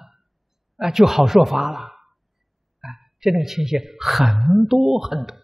啊，就好说法了。啊，这种情形很多很多，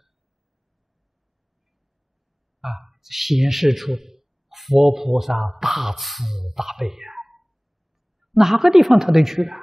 啊，显示出佛菩萨大慈大悲呀，哪个地方他都去了。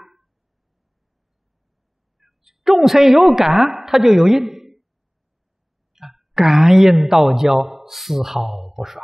众生有感，他就有应，感应道交丝毫不爽。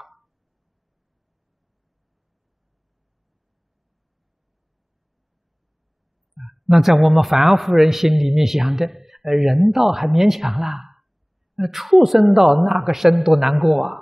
那在我们凡夫人心里面想的，呃，人道还勉强啦，那畜生道那个生多难过啊，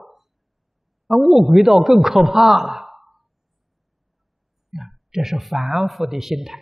那恶鬼道更可怕了，啊，这是凡夫的心态。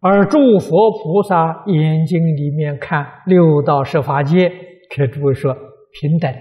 而诸佛菩萨眼睛里面看六道十法界，可诸位说平等的、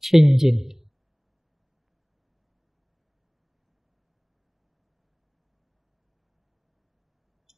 清净的。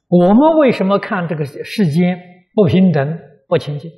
我们为什么看这个世间不平等、不清净？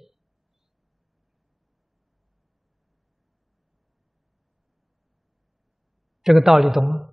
这个道理懂吗？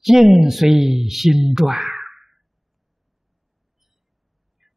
境随心转，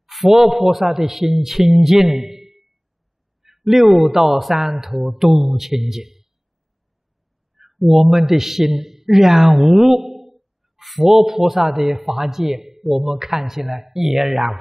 佛菩萨的心清净，六道三途都清净。我们的心染污，佛菩萨的法界，我们看起来也染污。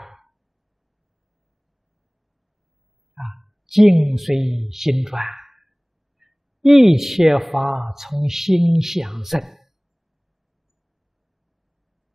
啊，境随心转，一切法从心想生。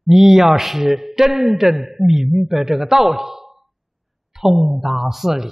你要是真正明白这个道理，通达事理，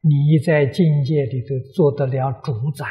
你在境界里头做得了主宰了。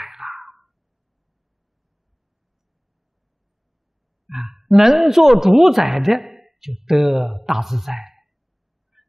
啊，能做主宰的就得大自在，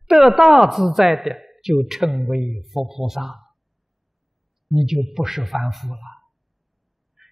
得大自在的就称为佛菩萨，你就不是凡夫了，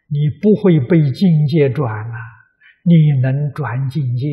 你不会被境界转了，你能转境界。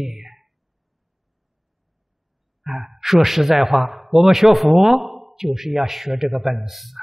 啊，说实在话，我们学佛就是要学这个本事啊。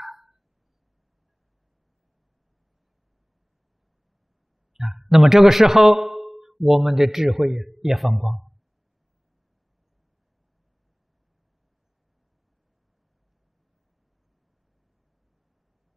啊，那么这个时候。我们的智慧也放光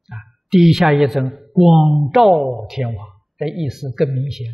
啊！地下一层光照天王，这意思更明显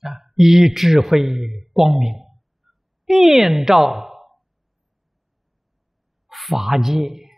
啊！以智慧光明遍照法界。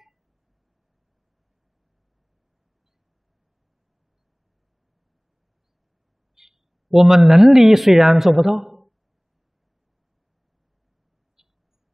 我们能力虽然做不到，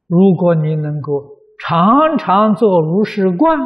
如果你能够常常做如是观，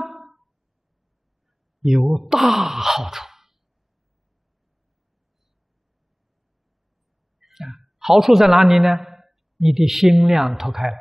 有大好处。啊，好处在哪里呢？你的心量脱开了。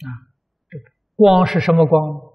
啊，这个光是什么光？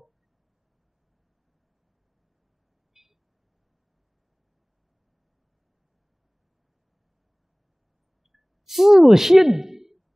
自信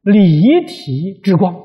离体之光，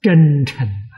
真诚啊！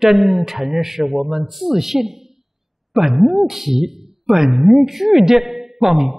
真诚是我们自信本体本具的光明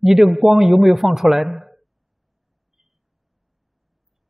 你这个光有没有放出来呢？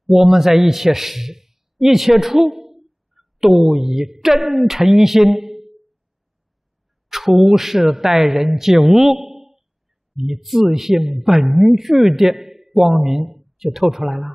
我们在一切时、一切处，都以真诚心。处事待人接物，你自信本具的光明就透出来了。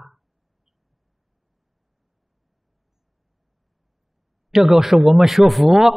这个是我们学佛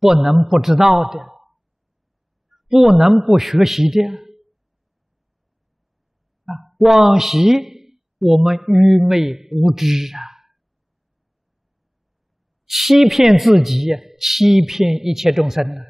不能不知道的，不能不学习的。啊，往昔我们愚昧无知啊。欺骗自己，欺骗一切众生的。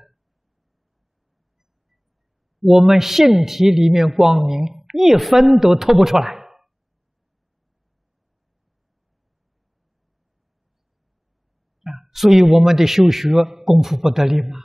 我们性体里面光明一分都透不出来啊！所以我们的修学功夫不得力嘛。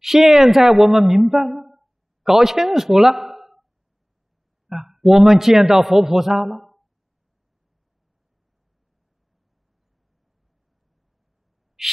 现在我们明白了，搞清楚了啊！我们见到佛菩萨了。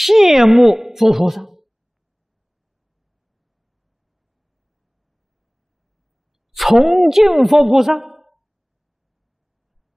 羡慕佛菩萨，崇敬佛菩萨，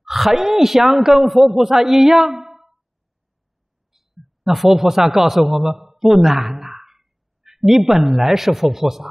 很想跟佛菩萨一样。那佛菩萨告诉我们：不难呐，你本来是佛菩萨。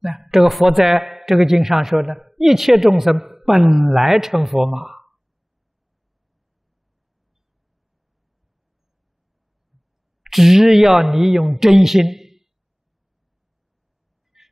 那这个佛在这个经上说的：一切众生本来成佛嘛。只要你用真心，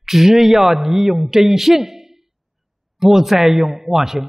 只要你用真心，不再用妄心，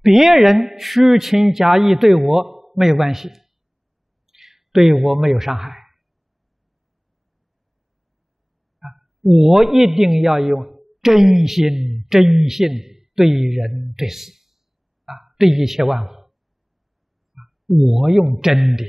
别人虚情假意对我没有关系，对我没有伤害，啊，我一定要用真心、真心对人对事，啊，对一切万物，我用真的。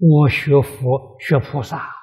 我学佛学菩萨，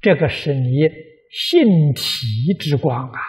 这个是你性体之光啊！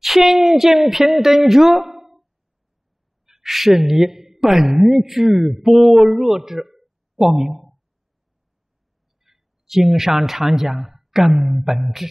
清净平等觉是你本具般若之光明。经上常讲根本智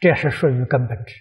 这是属于根本智。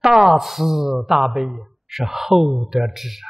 大慈大悲是厚德智啊，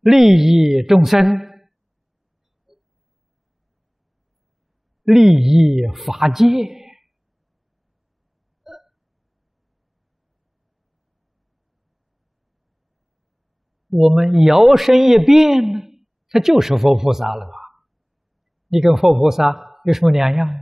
利益众生，利益法界。我们摇身一变呢，他就是佛菩萨了吧？你跟佛菩萨有什么两样呢？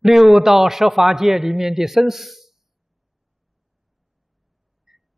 六道十法界里面的生死，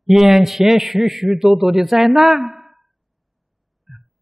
眼前许许多多的灾难，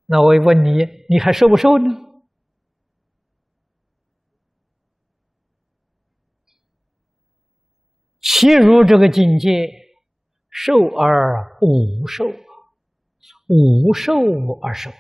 那我问你，你还受不受呢？其如这个境界，受而无受，无受而受啊。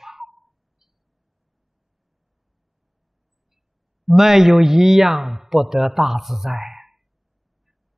没有一样不得大自在，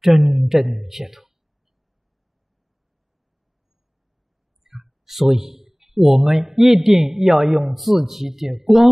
真正解脱。所以，我们一定要用自己的光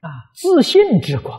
啊，自信之光、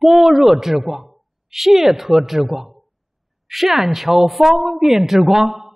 般若之光、解脱之光、善巧方便之光。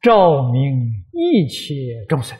照明一切众生，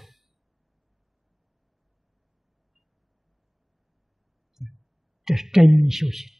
这是真修行。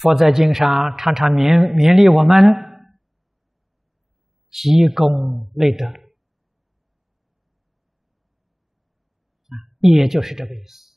佛在经上常常勉勉励我们，积功累德，也就是这个意思。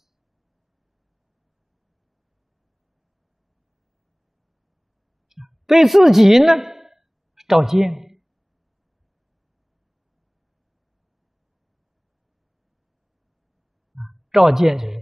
对自己呢，照见。照见就是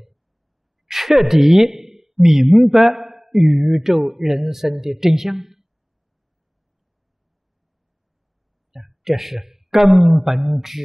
彻底明白宇宙人生的真相这是根本之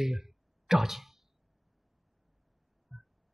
照见，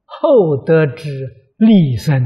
厚德之利生，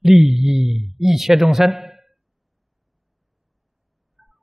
利益一切众生。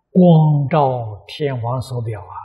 光照天王所表啊！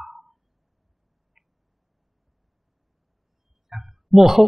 幕后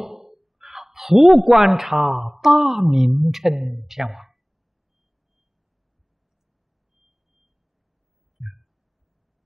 普观察大明称天王，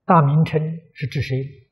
大名称是指谁？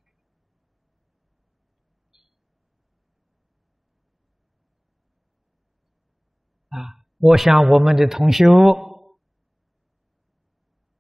啊，我想我们的同修。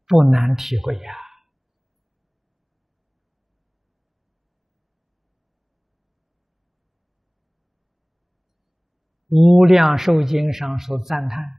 不难体会呀，《无量寿经》上所赞叹的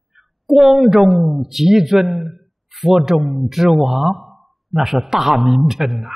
“光中极尊，佛中之王”，那是大名称呐！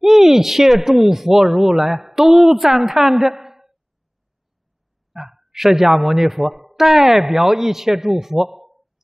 一切诸佛如来都赞叹着啊，释迦牟尼佛。代表一切诸佛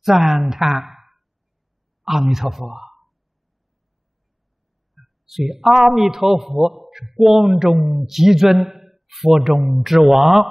赞叹阿弥陀佛，所以阿弥陀佛是光中极尊，佛中之王。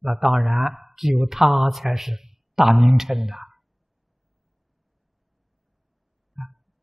那当然只有他才是大名称的。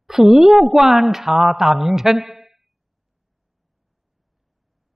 普观察大名称，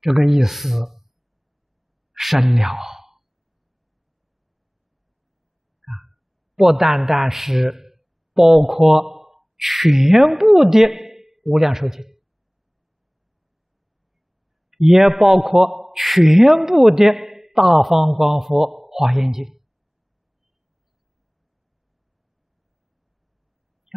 这个意思深了啊。不单单是包括全部的无量寿经，也包括全部的大方广佛华严经。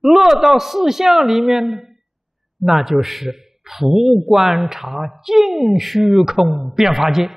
落到四相里面呢，那就是普观察净虚空变法界，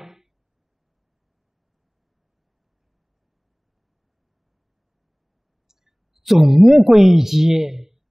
总归结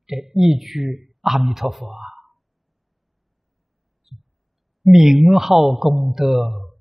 这一句阿弥陀佛啊，名号功德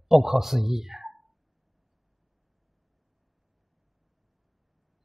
不可思议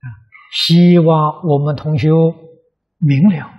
啊！希望我们同学明了，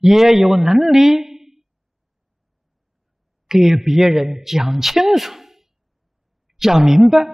也有能力给别人讲清楚、讲明白，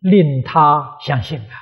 令他相信啊！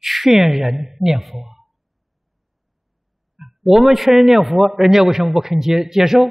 劝人念佛，我们劝人念佛，人家为什么不肯接接受？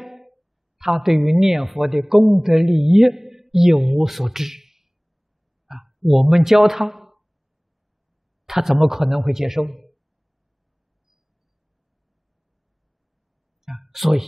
他对于念佛的功德利益一无所知，啊，我们教他，他怎么可能会接受？啊，所以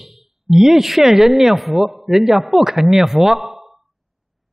你劝人念佛，人家不肯念佛，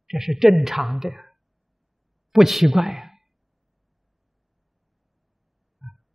这是正常的，不奇怪呀。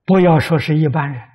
不要说是一般人。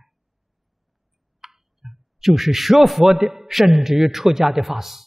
就是学佛的，甚至于出家的法师，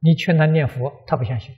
你劝他念佛，他不相信。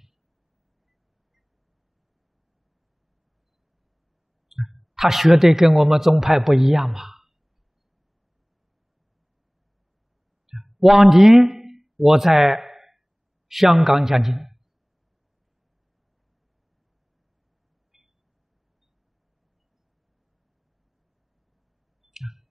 他学的跟我们宗派不一样嘛。往年我在香港讲经，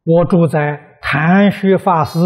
我住在。谭旭法师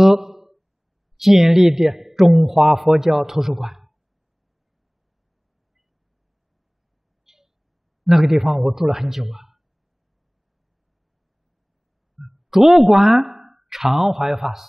建立的中华佛教图书馆，那个地方我住了很久啊。主管常怀法师，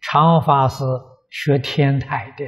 常法师学天台的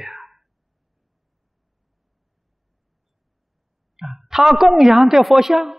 他供养的佛像。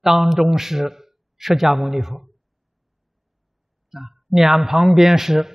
当中是释迦牟尼佛，啊，两旁边是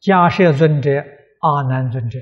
迦叶尊者、阿难尊者。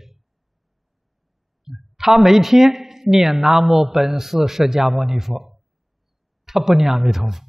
他每天念南无本师释迦牟尼佛，他不念阿弥陀佛。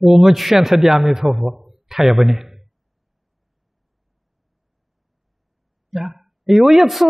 我们劝他念阿弥陀佛，他也不念。啊，有一次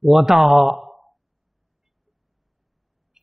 我到。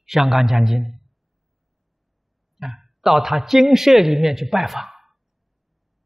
香港将军啊，到他精舍里面去拜访，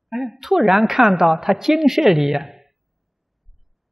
哎，突然看到他精舍里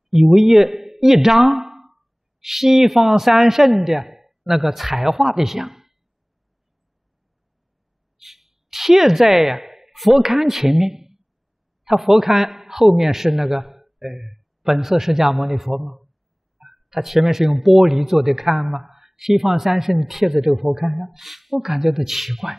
有一一张西方三圣的那个彩画的像，贴在呀佛龛前面。他佛龛后面是那个呃本色释迦牟尼佛嘛，他前面是用玻璃做的龛嘛。西方三圣贴在这个佛龛上，我感觉到奇怪。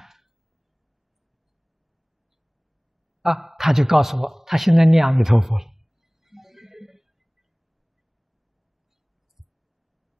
啊，他就告诉我，他现在念阿弥陀佛了。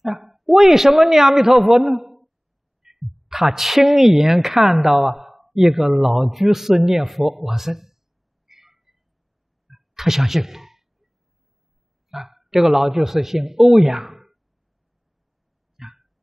啊，为什么念阿弥陀佛呢？他亲眼看到啊，一个老居士念佛往生，他相信。这个老居士姓欧阳。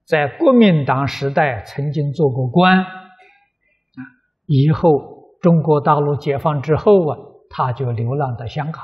在国民党时代曾经做过官，啊，以后中国大陆解放之后啊，他就流浪到香港，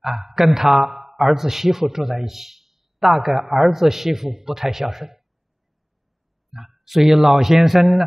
啊，跟他儿子媳妇住在一起，大概儿子媳妇不太孝顺，啊，所以老先生呢，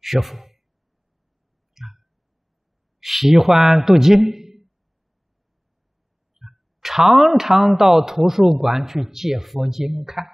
学佛，啊，喜欢读经。常常到图书馆去借佛经看，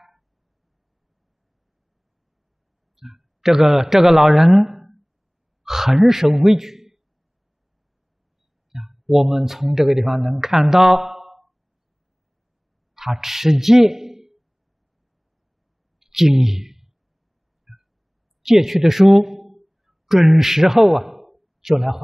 这个这个老人很守规矩。我们从这个地方能看到，他持戒、经营，借去的书准时候啊就来还，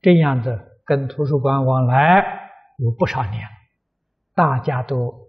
这样的跟图书馆往来。有不少年，大家都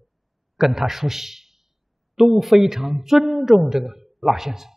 跟他熟悉，都非常尊重这个老先生。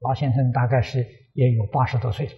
老先生大概是也有八十多岁了。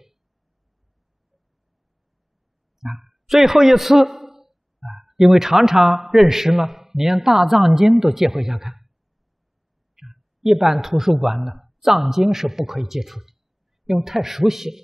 啊，最后一次啊，因为常常认识嘛，连大藏经都借回家看。一般图书馆呢，藏经是不可以接触的，因为太熟悉了。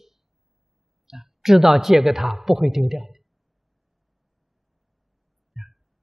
啊，知道借给他不会丢掉。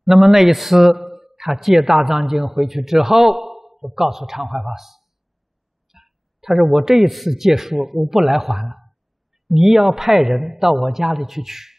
那么那一次他借大藏经回去之后，就告诉常怀法师：“他说我这一次借书我不来还了，你要派人到我家里去取，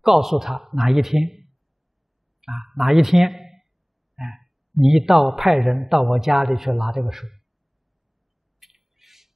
告诉他哪一天，啊哪一天，哎，你到派人到我家里去拿这个书。”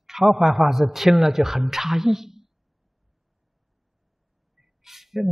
常怀法师听了就很诧异：“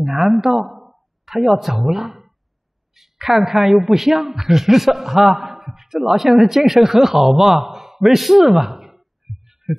难道他要走了？”看看又不像，说啊，这老先生精神很好嘛，没事嘛，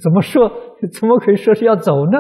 怎么说？怎么可以说是要走呢？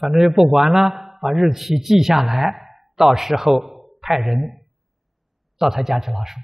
反正就不管了，把日期记下来，到时候派人到他家去拿书。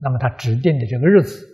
那么他指定的这个日子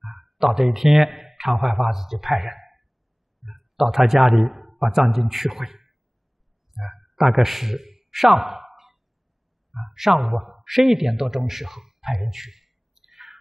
啊，到这一天，常怀法师就派人到他家里把藏经取回。啊，大概是上午。啊，上午十一点多钟时候派人去，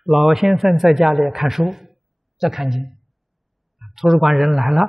老先生在家里看书，在看经。图书馆人来了，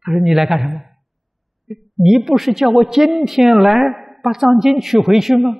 他说：“你来干什么？你不是叫我今天来把藏经取回去吗？”“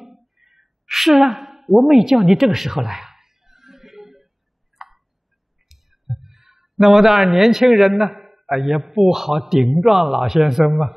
是啊，我没叫你这个时候来啊。”那么当然，年轻人呢，啊，也不好顶撞老先生嘛，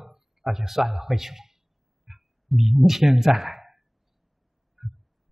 那就算了，回去了，明天再来。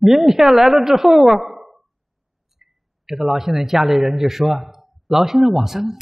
明天来了之后啊，这个老先生家里人就说：“老先生往生了。”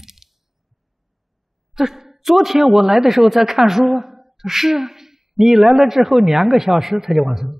这昨天我来的时候在看书啊。说是啊，你来了之后两个小时他就往生了，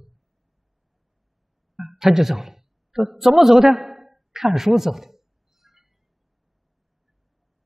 他就走了。说怎么走的？看书走的。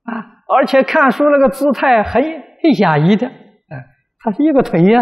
啊，而且看书那个姿态很很压抑的，啊，他是一个腿呀，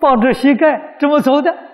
抱着膝盖这么走的。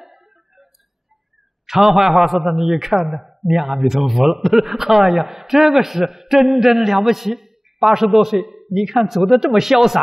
常怀法师在那一看呢，念阿弥陀佛了。哎呀，这个是真真了不起！八十多岁，你看走的这么潇洒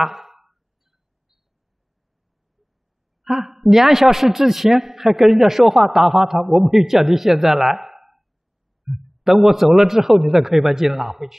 啊！两小时之前还跟人家说话打发他，我没有叫你现在来，等我走了之后，你再可以把经拿回去。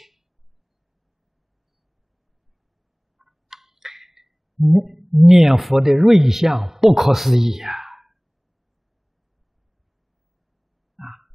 念念佛的瑞相不可思议呀！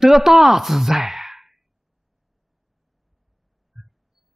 得大自在，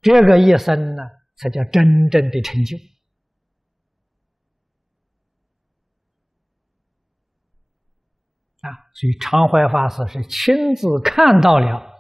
这个一生呢，才叫真正的成就啊！所以常怀法师是亲自看到了，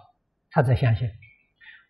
他才相信。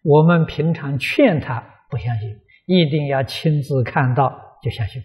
我们平常劝他不相信，一定要亲自看到就相信。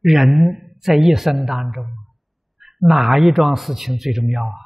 人在一生当中，哪一桩事情最重要啊？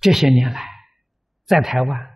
这些年来，在台湾，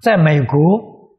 在美国，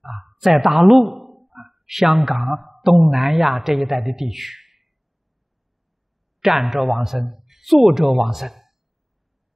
啊，在大陆，啊，香港、东南亚这一带的地区，站着往生，坐着往生，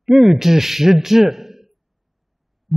欲知实质。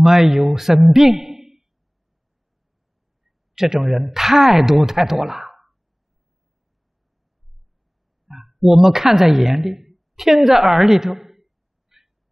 没有生病，这种人太多太多了啊！我们看在眼里，听在耳里头，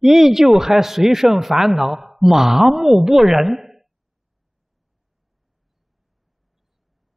依旧还随顺烦恼，麻木不仁，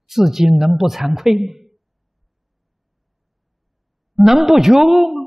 自己能不惭愧吗？能不觉悟吗？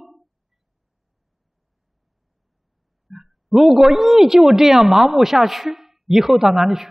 如果依旧这样麻木下去，以后到哪里去？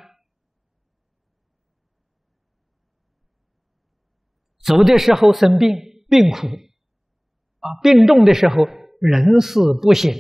走的时候生病病苦，啊，病重的时候人事不省，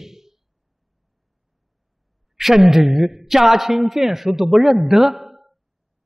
甚至于家亲眷属都不认得，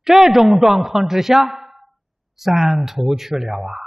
这种状况之下，三途去了啊！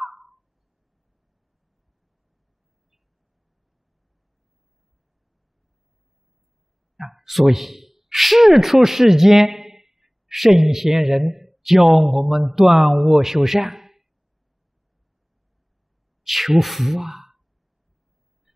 所以，世出世间圣贤人教我们断恶修善，求福啊！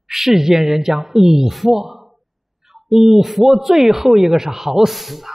世间人讲五佛，五佛最后一个是好死啊！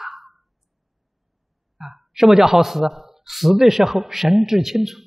啊，什么叫好死？死的时候神志清楚，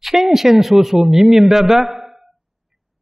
清清楚楚、明明白白。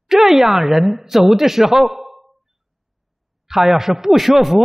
这样人走的时候，他要是不学佛，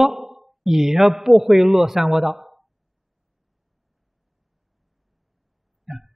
也不会落三恶道。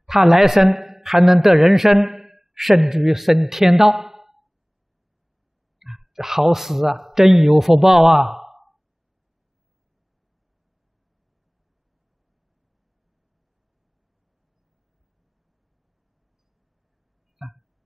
他来生还能得人生，甚至于升天道。这好死啊！真有福报啊！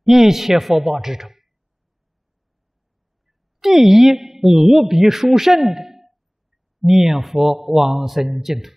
一切福报之中，第一无比殊胜的念佛往生净土。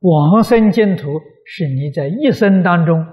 往生净土是你在一生当中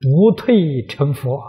不退成佛，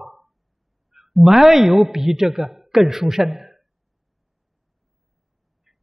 没有比这个更殊胜的。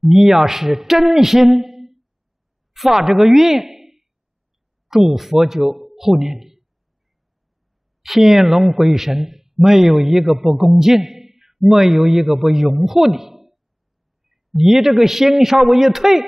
你要是真心发这个愿，诸佛就护念你。天龙鬼神没有一个不恭敬，没有一个不拥护你。你这个心稍微一退，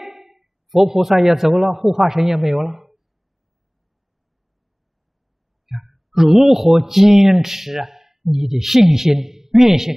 佛菩萨也走了，护法神也没有了。如何坚持啊你的信心、愿心？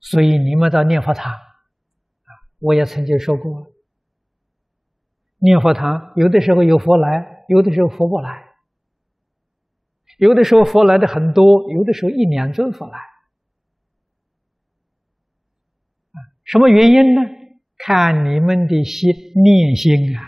所以你们到念佛堂，啊，我也曾经说过，念佛堂有的时候有佛来，有的时候佛不来。有的时候佛来的很多，有的时候一两尊佛来，什么原因呢？看你们的心念心啊！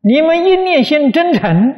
你们一念心真诚，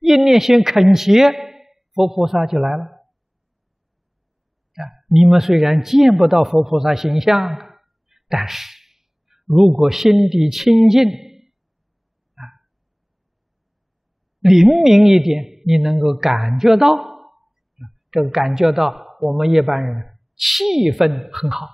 一念心恳切，佛菩萨就来了。啊，你们虽然见不到佛菩萨形象，但是如果心地清净。啊灵敏一点，你能够感觉到，这个感觉到我们一般人气氛很好。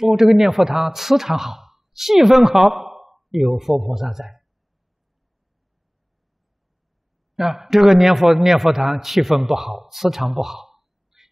哦，这个念佛堂磁场好，气氛好，有佛菩萨在。啊，这个念佛念佛堂气氛不好，磁场不好，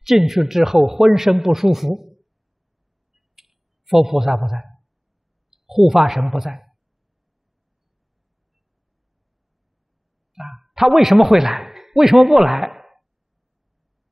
进去之后浑身不舒服，佛菩萨不在，护法神不在。他为什么会来？为什么不来？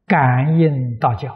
感应道教，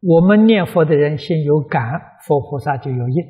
我们念佛的人心有感，佛菩萨就有应，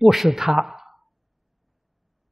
不是他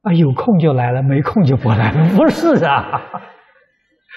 啊，有空就来了，没空就不来了，不是啊。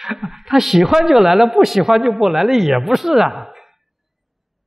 他喜欢就来了，不喜欢就不来了，也不是啊。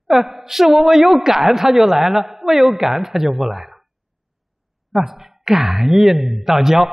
呃，是我们有感他就来了，没有感他就不来了。啊，感应道教。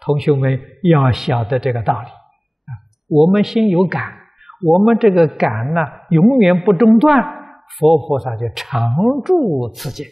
同学们要晓得这个道理啊！我们心有感，我们这个感呢，永远不中断，佛菩萨就常住此间，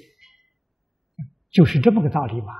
就是这么个道理嘛。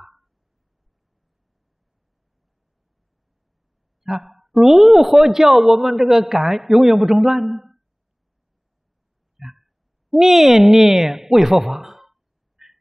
啊，如何叫我们这个感永远不中断呢？念念为佛法，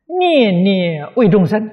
念念为众生。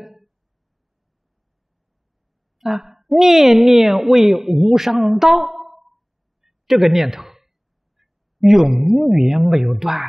啊，念念为无上道，这个念头永远没有断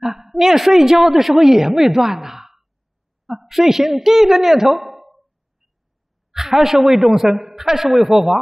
呐！啊，念睡觉的时候也没断呐！啊，睡醒第一个念头还是为众生，还是为佛法，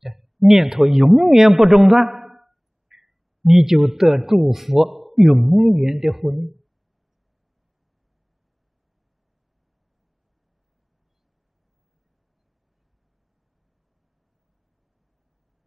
这念头永远不中断，你就得祝福永远的护念。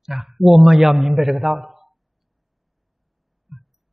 啊，我们要明白这个道理，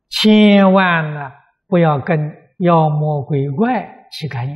千万呢不要跟妖魔鬼怪起感应。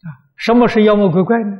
啊，什么是妖魔鬼怪呢？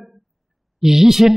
疑心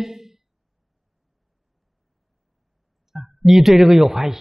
啊，你对这个有怀疑啊，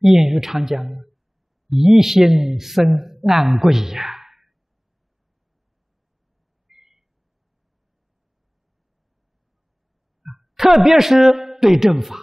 谚语常讲，疑心生暗鬼呀。特别是对正法。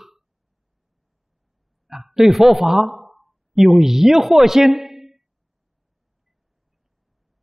啊，对佛法有疑惑心，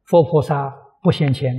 佛菩萨不现前，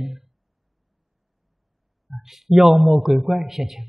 妖魔鬼怪现前。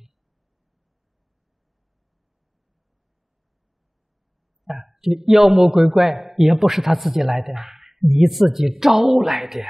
啊，这妖魔鬼怪也不是他自己来的，你自己招来的呀。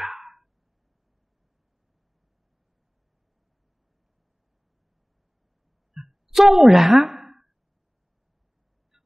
纵然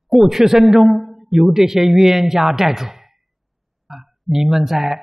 过去生中有这些冤家债主啊，你们在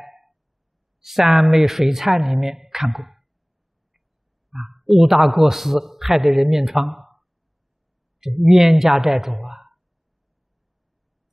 三昧水忏里面看过。啊，误大过失害得人面疮，这冤家债主啊，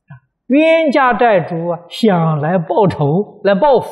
啊，冤家债主啊，想来报仇来报复。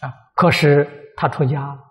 啊，可是他出家了。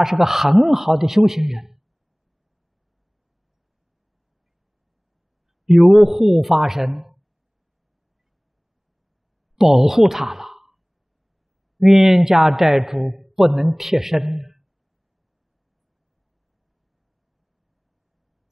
他是个很好的修行人，有护法神保护他了，冤家债主不能贴身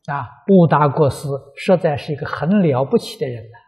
啊！布达国师实在是一个很了不起的人了，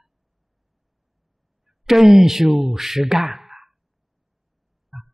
真修实干啊！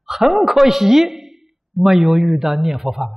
很可惜。没有遇到念佛法门，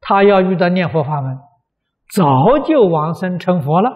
他要遇到念佛法门，早就往生成佛了，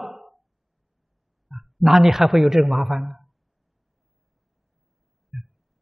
哪里还会有这个麻烦呢？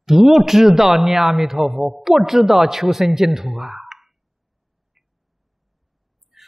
不知道念阿弥陀佛，不知道求生净土啊，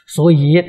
所以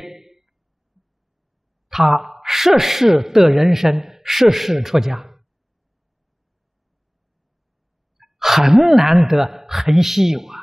他涉世得人生，涉世出家。很难得，很稀有啊！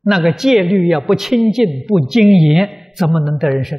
那个戒律要不清净、不精严，怎么能得人生？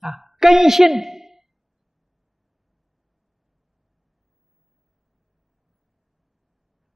啊，根性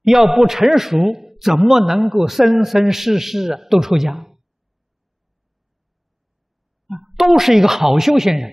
要不成熟，怎么能够生生世世都出家？都是一个好修行人，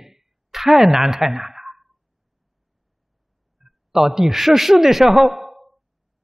太难，太难。到第十世的时候，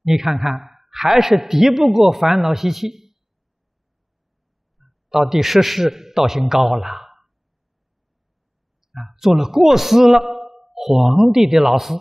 你看看还是敌不过烦恼习气。到第十世道行高了，啊，做了过师了，皇帝的老师，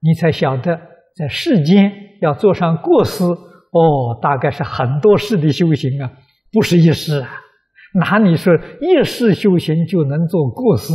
你才晓得在世间要做上过师，哦，大概是很多世的修行啊，不是一世啊，哪里说一世修行就能做过师？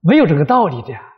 没有这个道理的呀。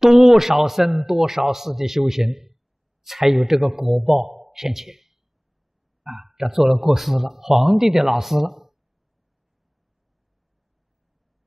多少生多少世的修行，才有这个果报现前啊！这做了过师了，皇帝的老师了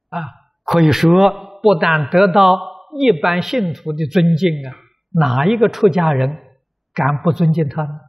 啊！可以说，不但得到一般信徒的尊敬啊，哪一个出家人敢不尊敬他呢？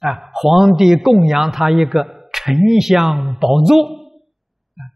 啊！皇帝供养他一个沉香宝座。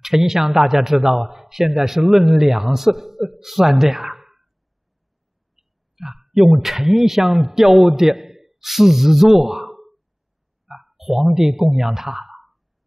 沉香大家知道啊，现在是论两算算的呀，啊，用沉香雕的狮子座啊，啊，皇帝供养他，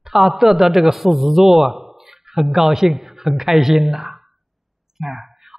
他得到这个狮子座啊，很高兴，很开心呐，啊，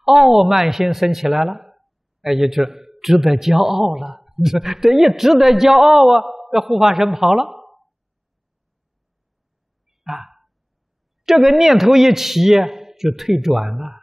傲慢心生起来了，哎，也就值得骄傲了，这一值得骄傲啊，这护法神跑了。这个念头一起，就退转了。啊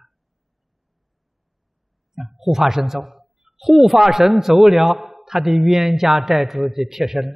护法神走，护法神走了，他的冤家债主就贴身了。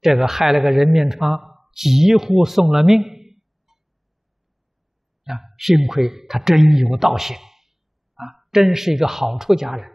这个害了个人面疮，几乎送了命。啊，幸亏他真有道行，啊，真是一个好出家人。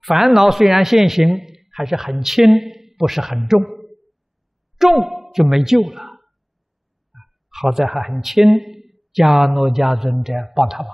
烦恼虽然现行，还是很轻，不是很重，重就没救了。好在还很轻，迦诺迦尊者帮他忙，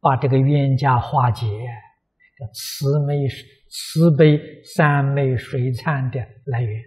把这个冤家化解，叫慈悲慈悲三昧水忏的来源。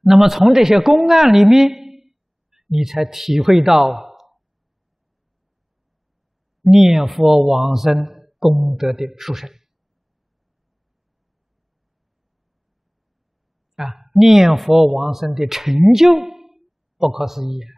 那么从这些公案里面，你才体会到。念佛往生功德的殊胜啊！念佛往生的成就不可思议啊！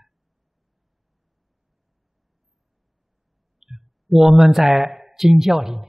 我们在经教里面，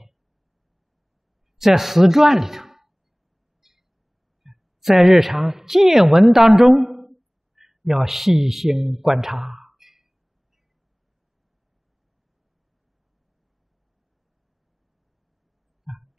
在史传里头，在日常见闻当中，要细心观察。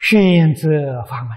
选择法门，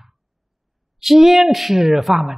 坚持法门，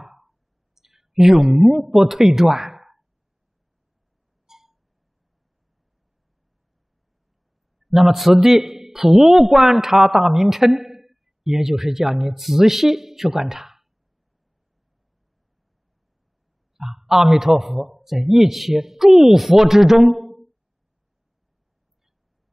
永不退转。那么，此地普观察大名称，也就是叫你仔细去观察。啊，阿弥陀佛在一切诸佛之中，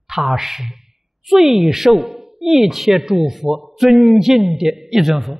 他是最受。一切诸佛尊敬的一尊佛，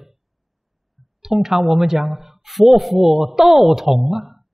通常我们讲佛佛道同啊，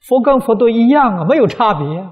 佛跟佛都一样啊，没有差别。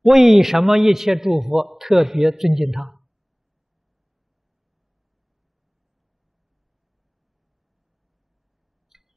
为什么一切诸佛特别尊敬他？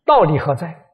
道理何在？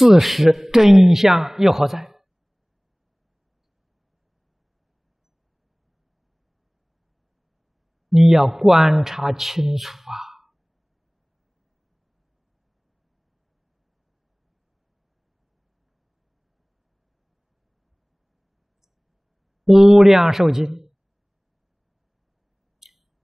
事实真相又何在？你要观察清楚啊！无量寿经，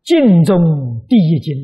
尽中第一经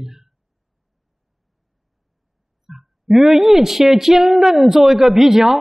与一切经论做一个比较，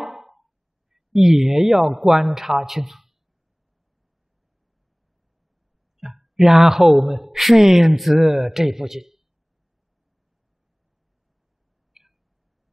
也要观察清楚。然后我们选择这部经，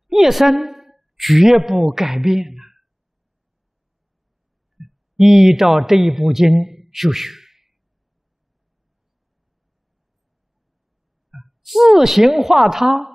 一生绝不改变！依照这一部经修学，自行化他，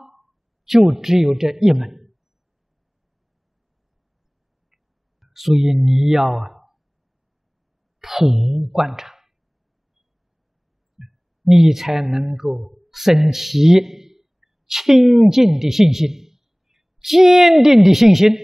就只有这一门。所以你要普观察。你才能够升起清净的信心、坚定的信心。《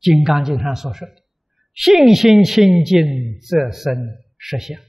金刚经》上所说的“信心清净，则生实相”，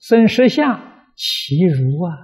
生实相其如啊？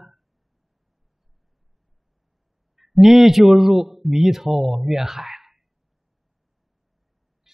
你就入弥陀愿海，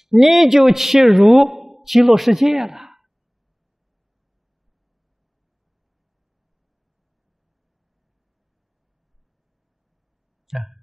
你就去如极乐世界了。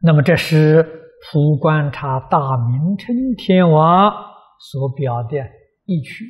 那么，这是普观察大明称天王所表的意趣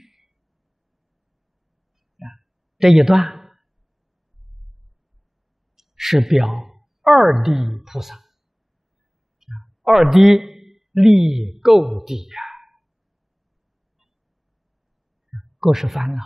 啊。这一段是表二地菩萨二地立垢地呀，各是烦恼，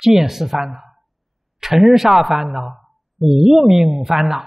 见思烦恼，尘沙烦恼。无名烦恼，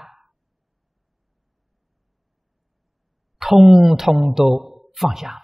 通通都放下，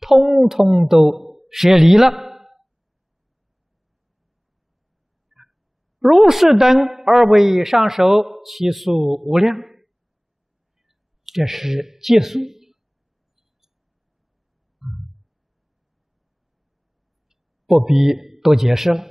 通通都舍离了。如是等二位上首，其数无量。这是结束，不必多解释了，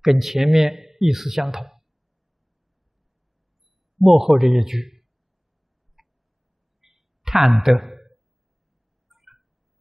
跟前面意思相同。幕后这一句，叹德、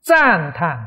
赞叹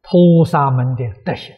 菩萨们的德行，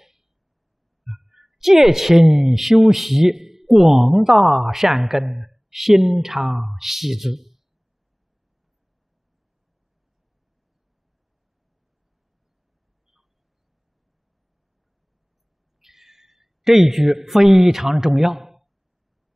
借勤修习广大善根，心常喜足。这一句非常重要，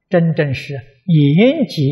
真正是言简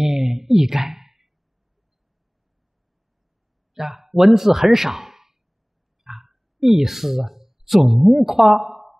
意赅啊，文字很少啊，意思总夸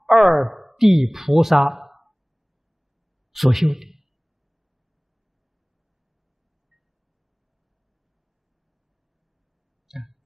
二地菩萨所修的。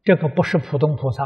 这个不是普通菩萨，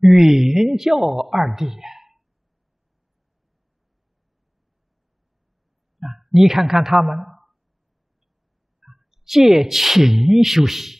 原教二谛呀！啊，你看看他们，借勤修习，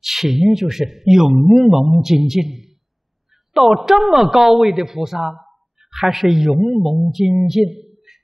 勤就是勇猛精进，到这么高位的菩萨，还是勇猛精进，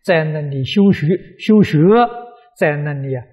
在那里修学修学，在那里啊。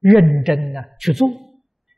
认真的去做，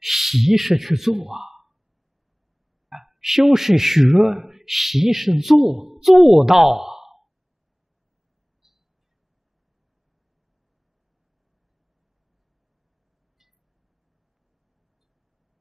习是去做啊，啊，修是学，习是做，做到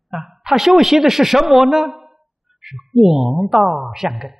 啊，他修习的是什么呢？是广大善根。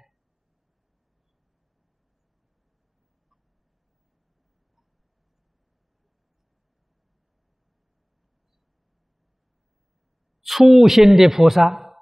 初心的菩萨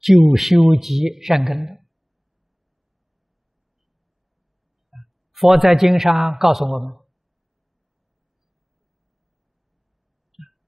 就修集善根了。佛在经上告诉我们：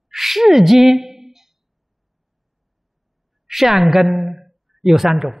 世间善根有三种。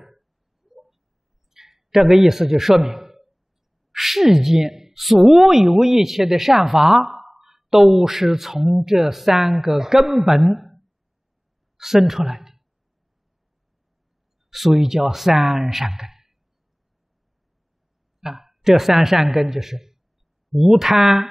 这个意思就说明，世间所有一切的善法，都是从这三个根本。生出来的，所以叫三善根啊。这三善根就是无贪、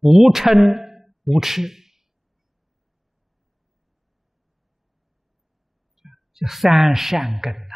无嗔、无痴，叫三善根呐。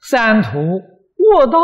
三途卧道。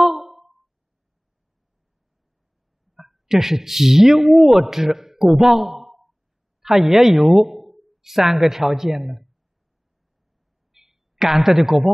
这是极恶之果报，它也有三个条件呢。感得的果报，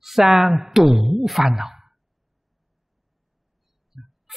三毒烦恼，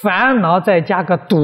烦恼再加个毒，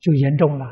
就严重了。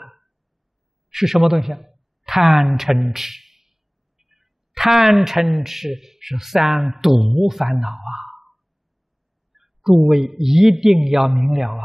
是什么东西？贪嗔痴，贪嗔痴是三毒烦恼啊。诸位一定要明了啊！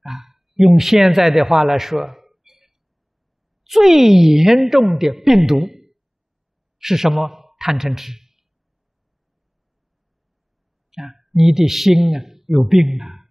啊，用现在的话来说，最严重的病毒是什么？贪嗔痴啊！你的心啊有病啊，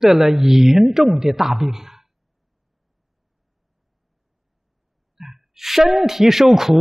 得了严重的大病啊！身体受苦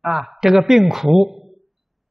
啊，这个病苦。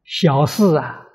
小事啊，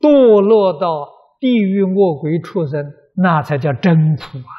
堕落到地狱恶鬼畜生，那才叫真苦啊！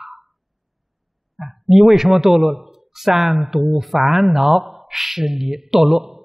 啊，你为什么堕落？三毒烦恼使你堕落！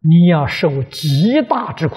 你要受极大之苦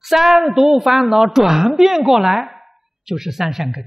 三毒烦恼转变过来，就是三善根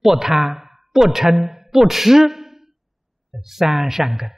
不贪。不嗔不痴，三善根，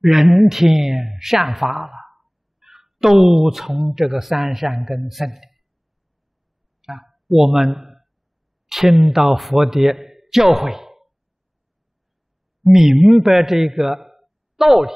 人天善法了，都从这个三善根生的。啊，我们听到佛的教诲，明白这个道理，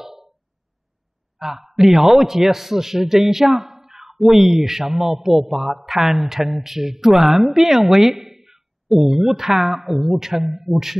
啊，了解事实真相，为什么不把贪嗔痴转变为？无贪无嗔无痴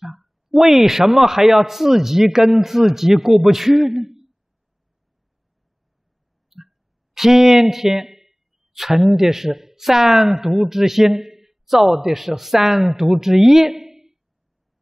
啊！为什么还要自己跟自己过不去呢？天天存的是三毒之心，造的是三毒之业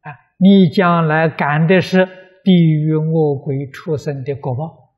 啊！你将来感的是地狱恶鬼畜生的果报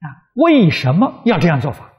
啊！为什么要这样做法？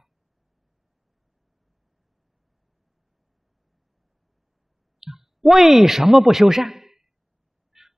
为什么不修善？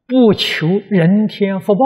不求人天福报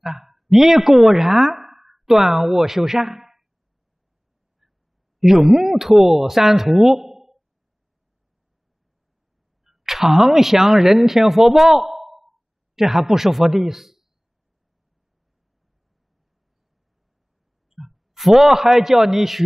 啊！你果然断恶修善，永脱三途，常享人天福报，这还不是佛的意思。佛还叫你学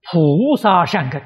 菩萨善根，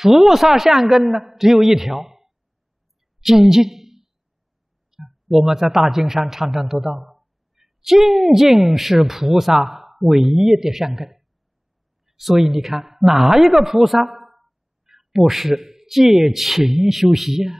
菩萨善根呢，只有一条，精进。我们在大经上常常读到，精进是菩萨唯一的善根。所以你看，哪一个菩萨不是借勤修习呀？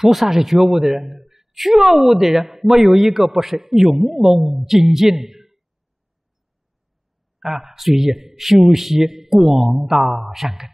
菩萨是觉悟的人，觉悟的人没有一个不是勇猛精进啊！所以修习广大善根，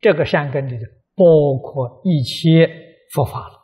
这个善根里头包括一切佛法了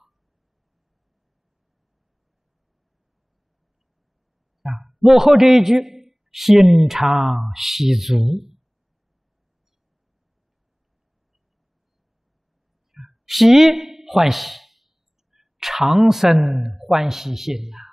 啊！幕后这一句“心常喜足”，喜欢喜。长生欢喜心呐！啊，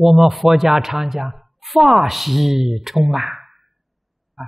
我们佛家常讲法喜充满，啊，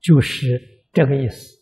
就是这个意思。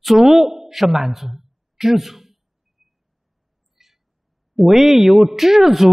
足是满足，知足。唯有知足，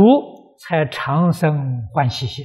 才长生欢喜心。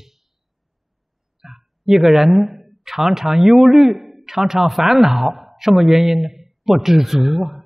啊，一个人常常忧虑，常常烦恼，什么原因呢？不知足啊！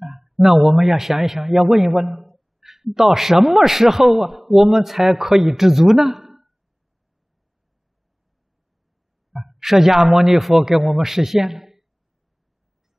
啊，那我们要想一想，要问一问，到什么时候啊，我们才可以知足呢？啊，释迦牟尼佛给我们实现了，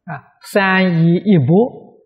啊，三衣一钵，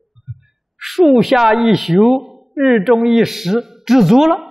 树下一宿，日中一时，知足了。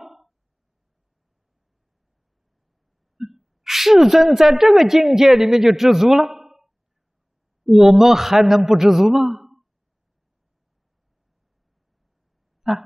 世尊在这个境界里面就知足了，我们还能不知足吗？啊，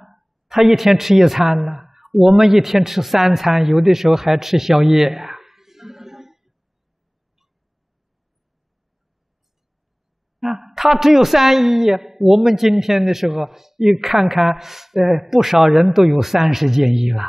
他一天吃一餐呢，我们一天吃三餐，有的时候还吃宵夜。啊，他只有三衣，我们今天的时候一看看，呃，不少人都有三十件衣了。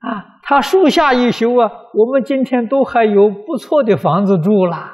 啊，他树下一宿啊，我们今天都还有不错的房子住了，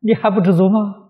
你还不知足吗？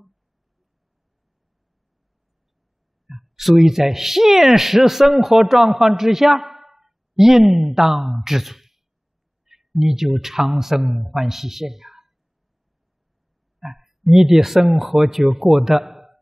所以在现实生活状况之下，应当知足，你就长生欢喜心啊！你的生活就过得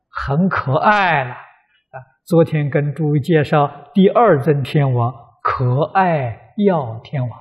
很可爱了啊！昨天跟诸位介绍第二尊天王，可爱。药天王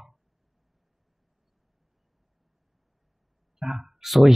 啊，所以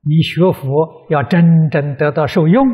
你学佛要真正得到受用，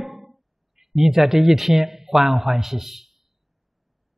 你在这一天欢欢喜喜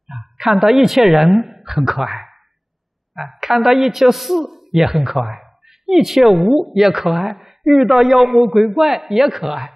啊，看到一切人很可爱啊，看到一切事也很可爱，一切物也可爱，遇到妖魔鬼怪也可爱，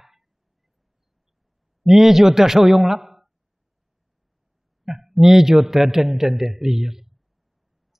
你就得受用了。你就得真正的利益了。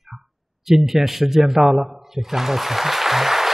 好，今天时间到了，就讲到此。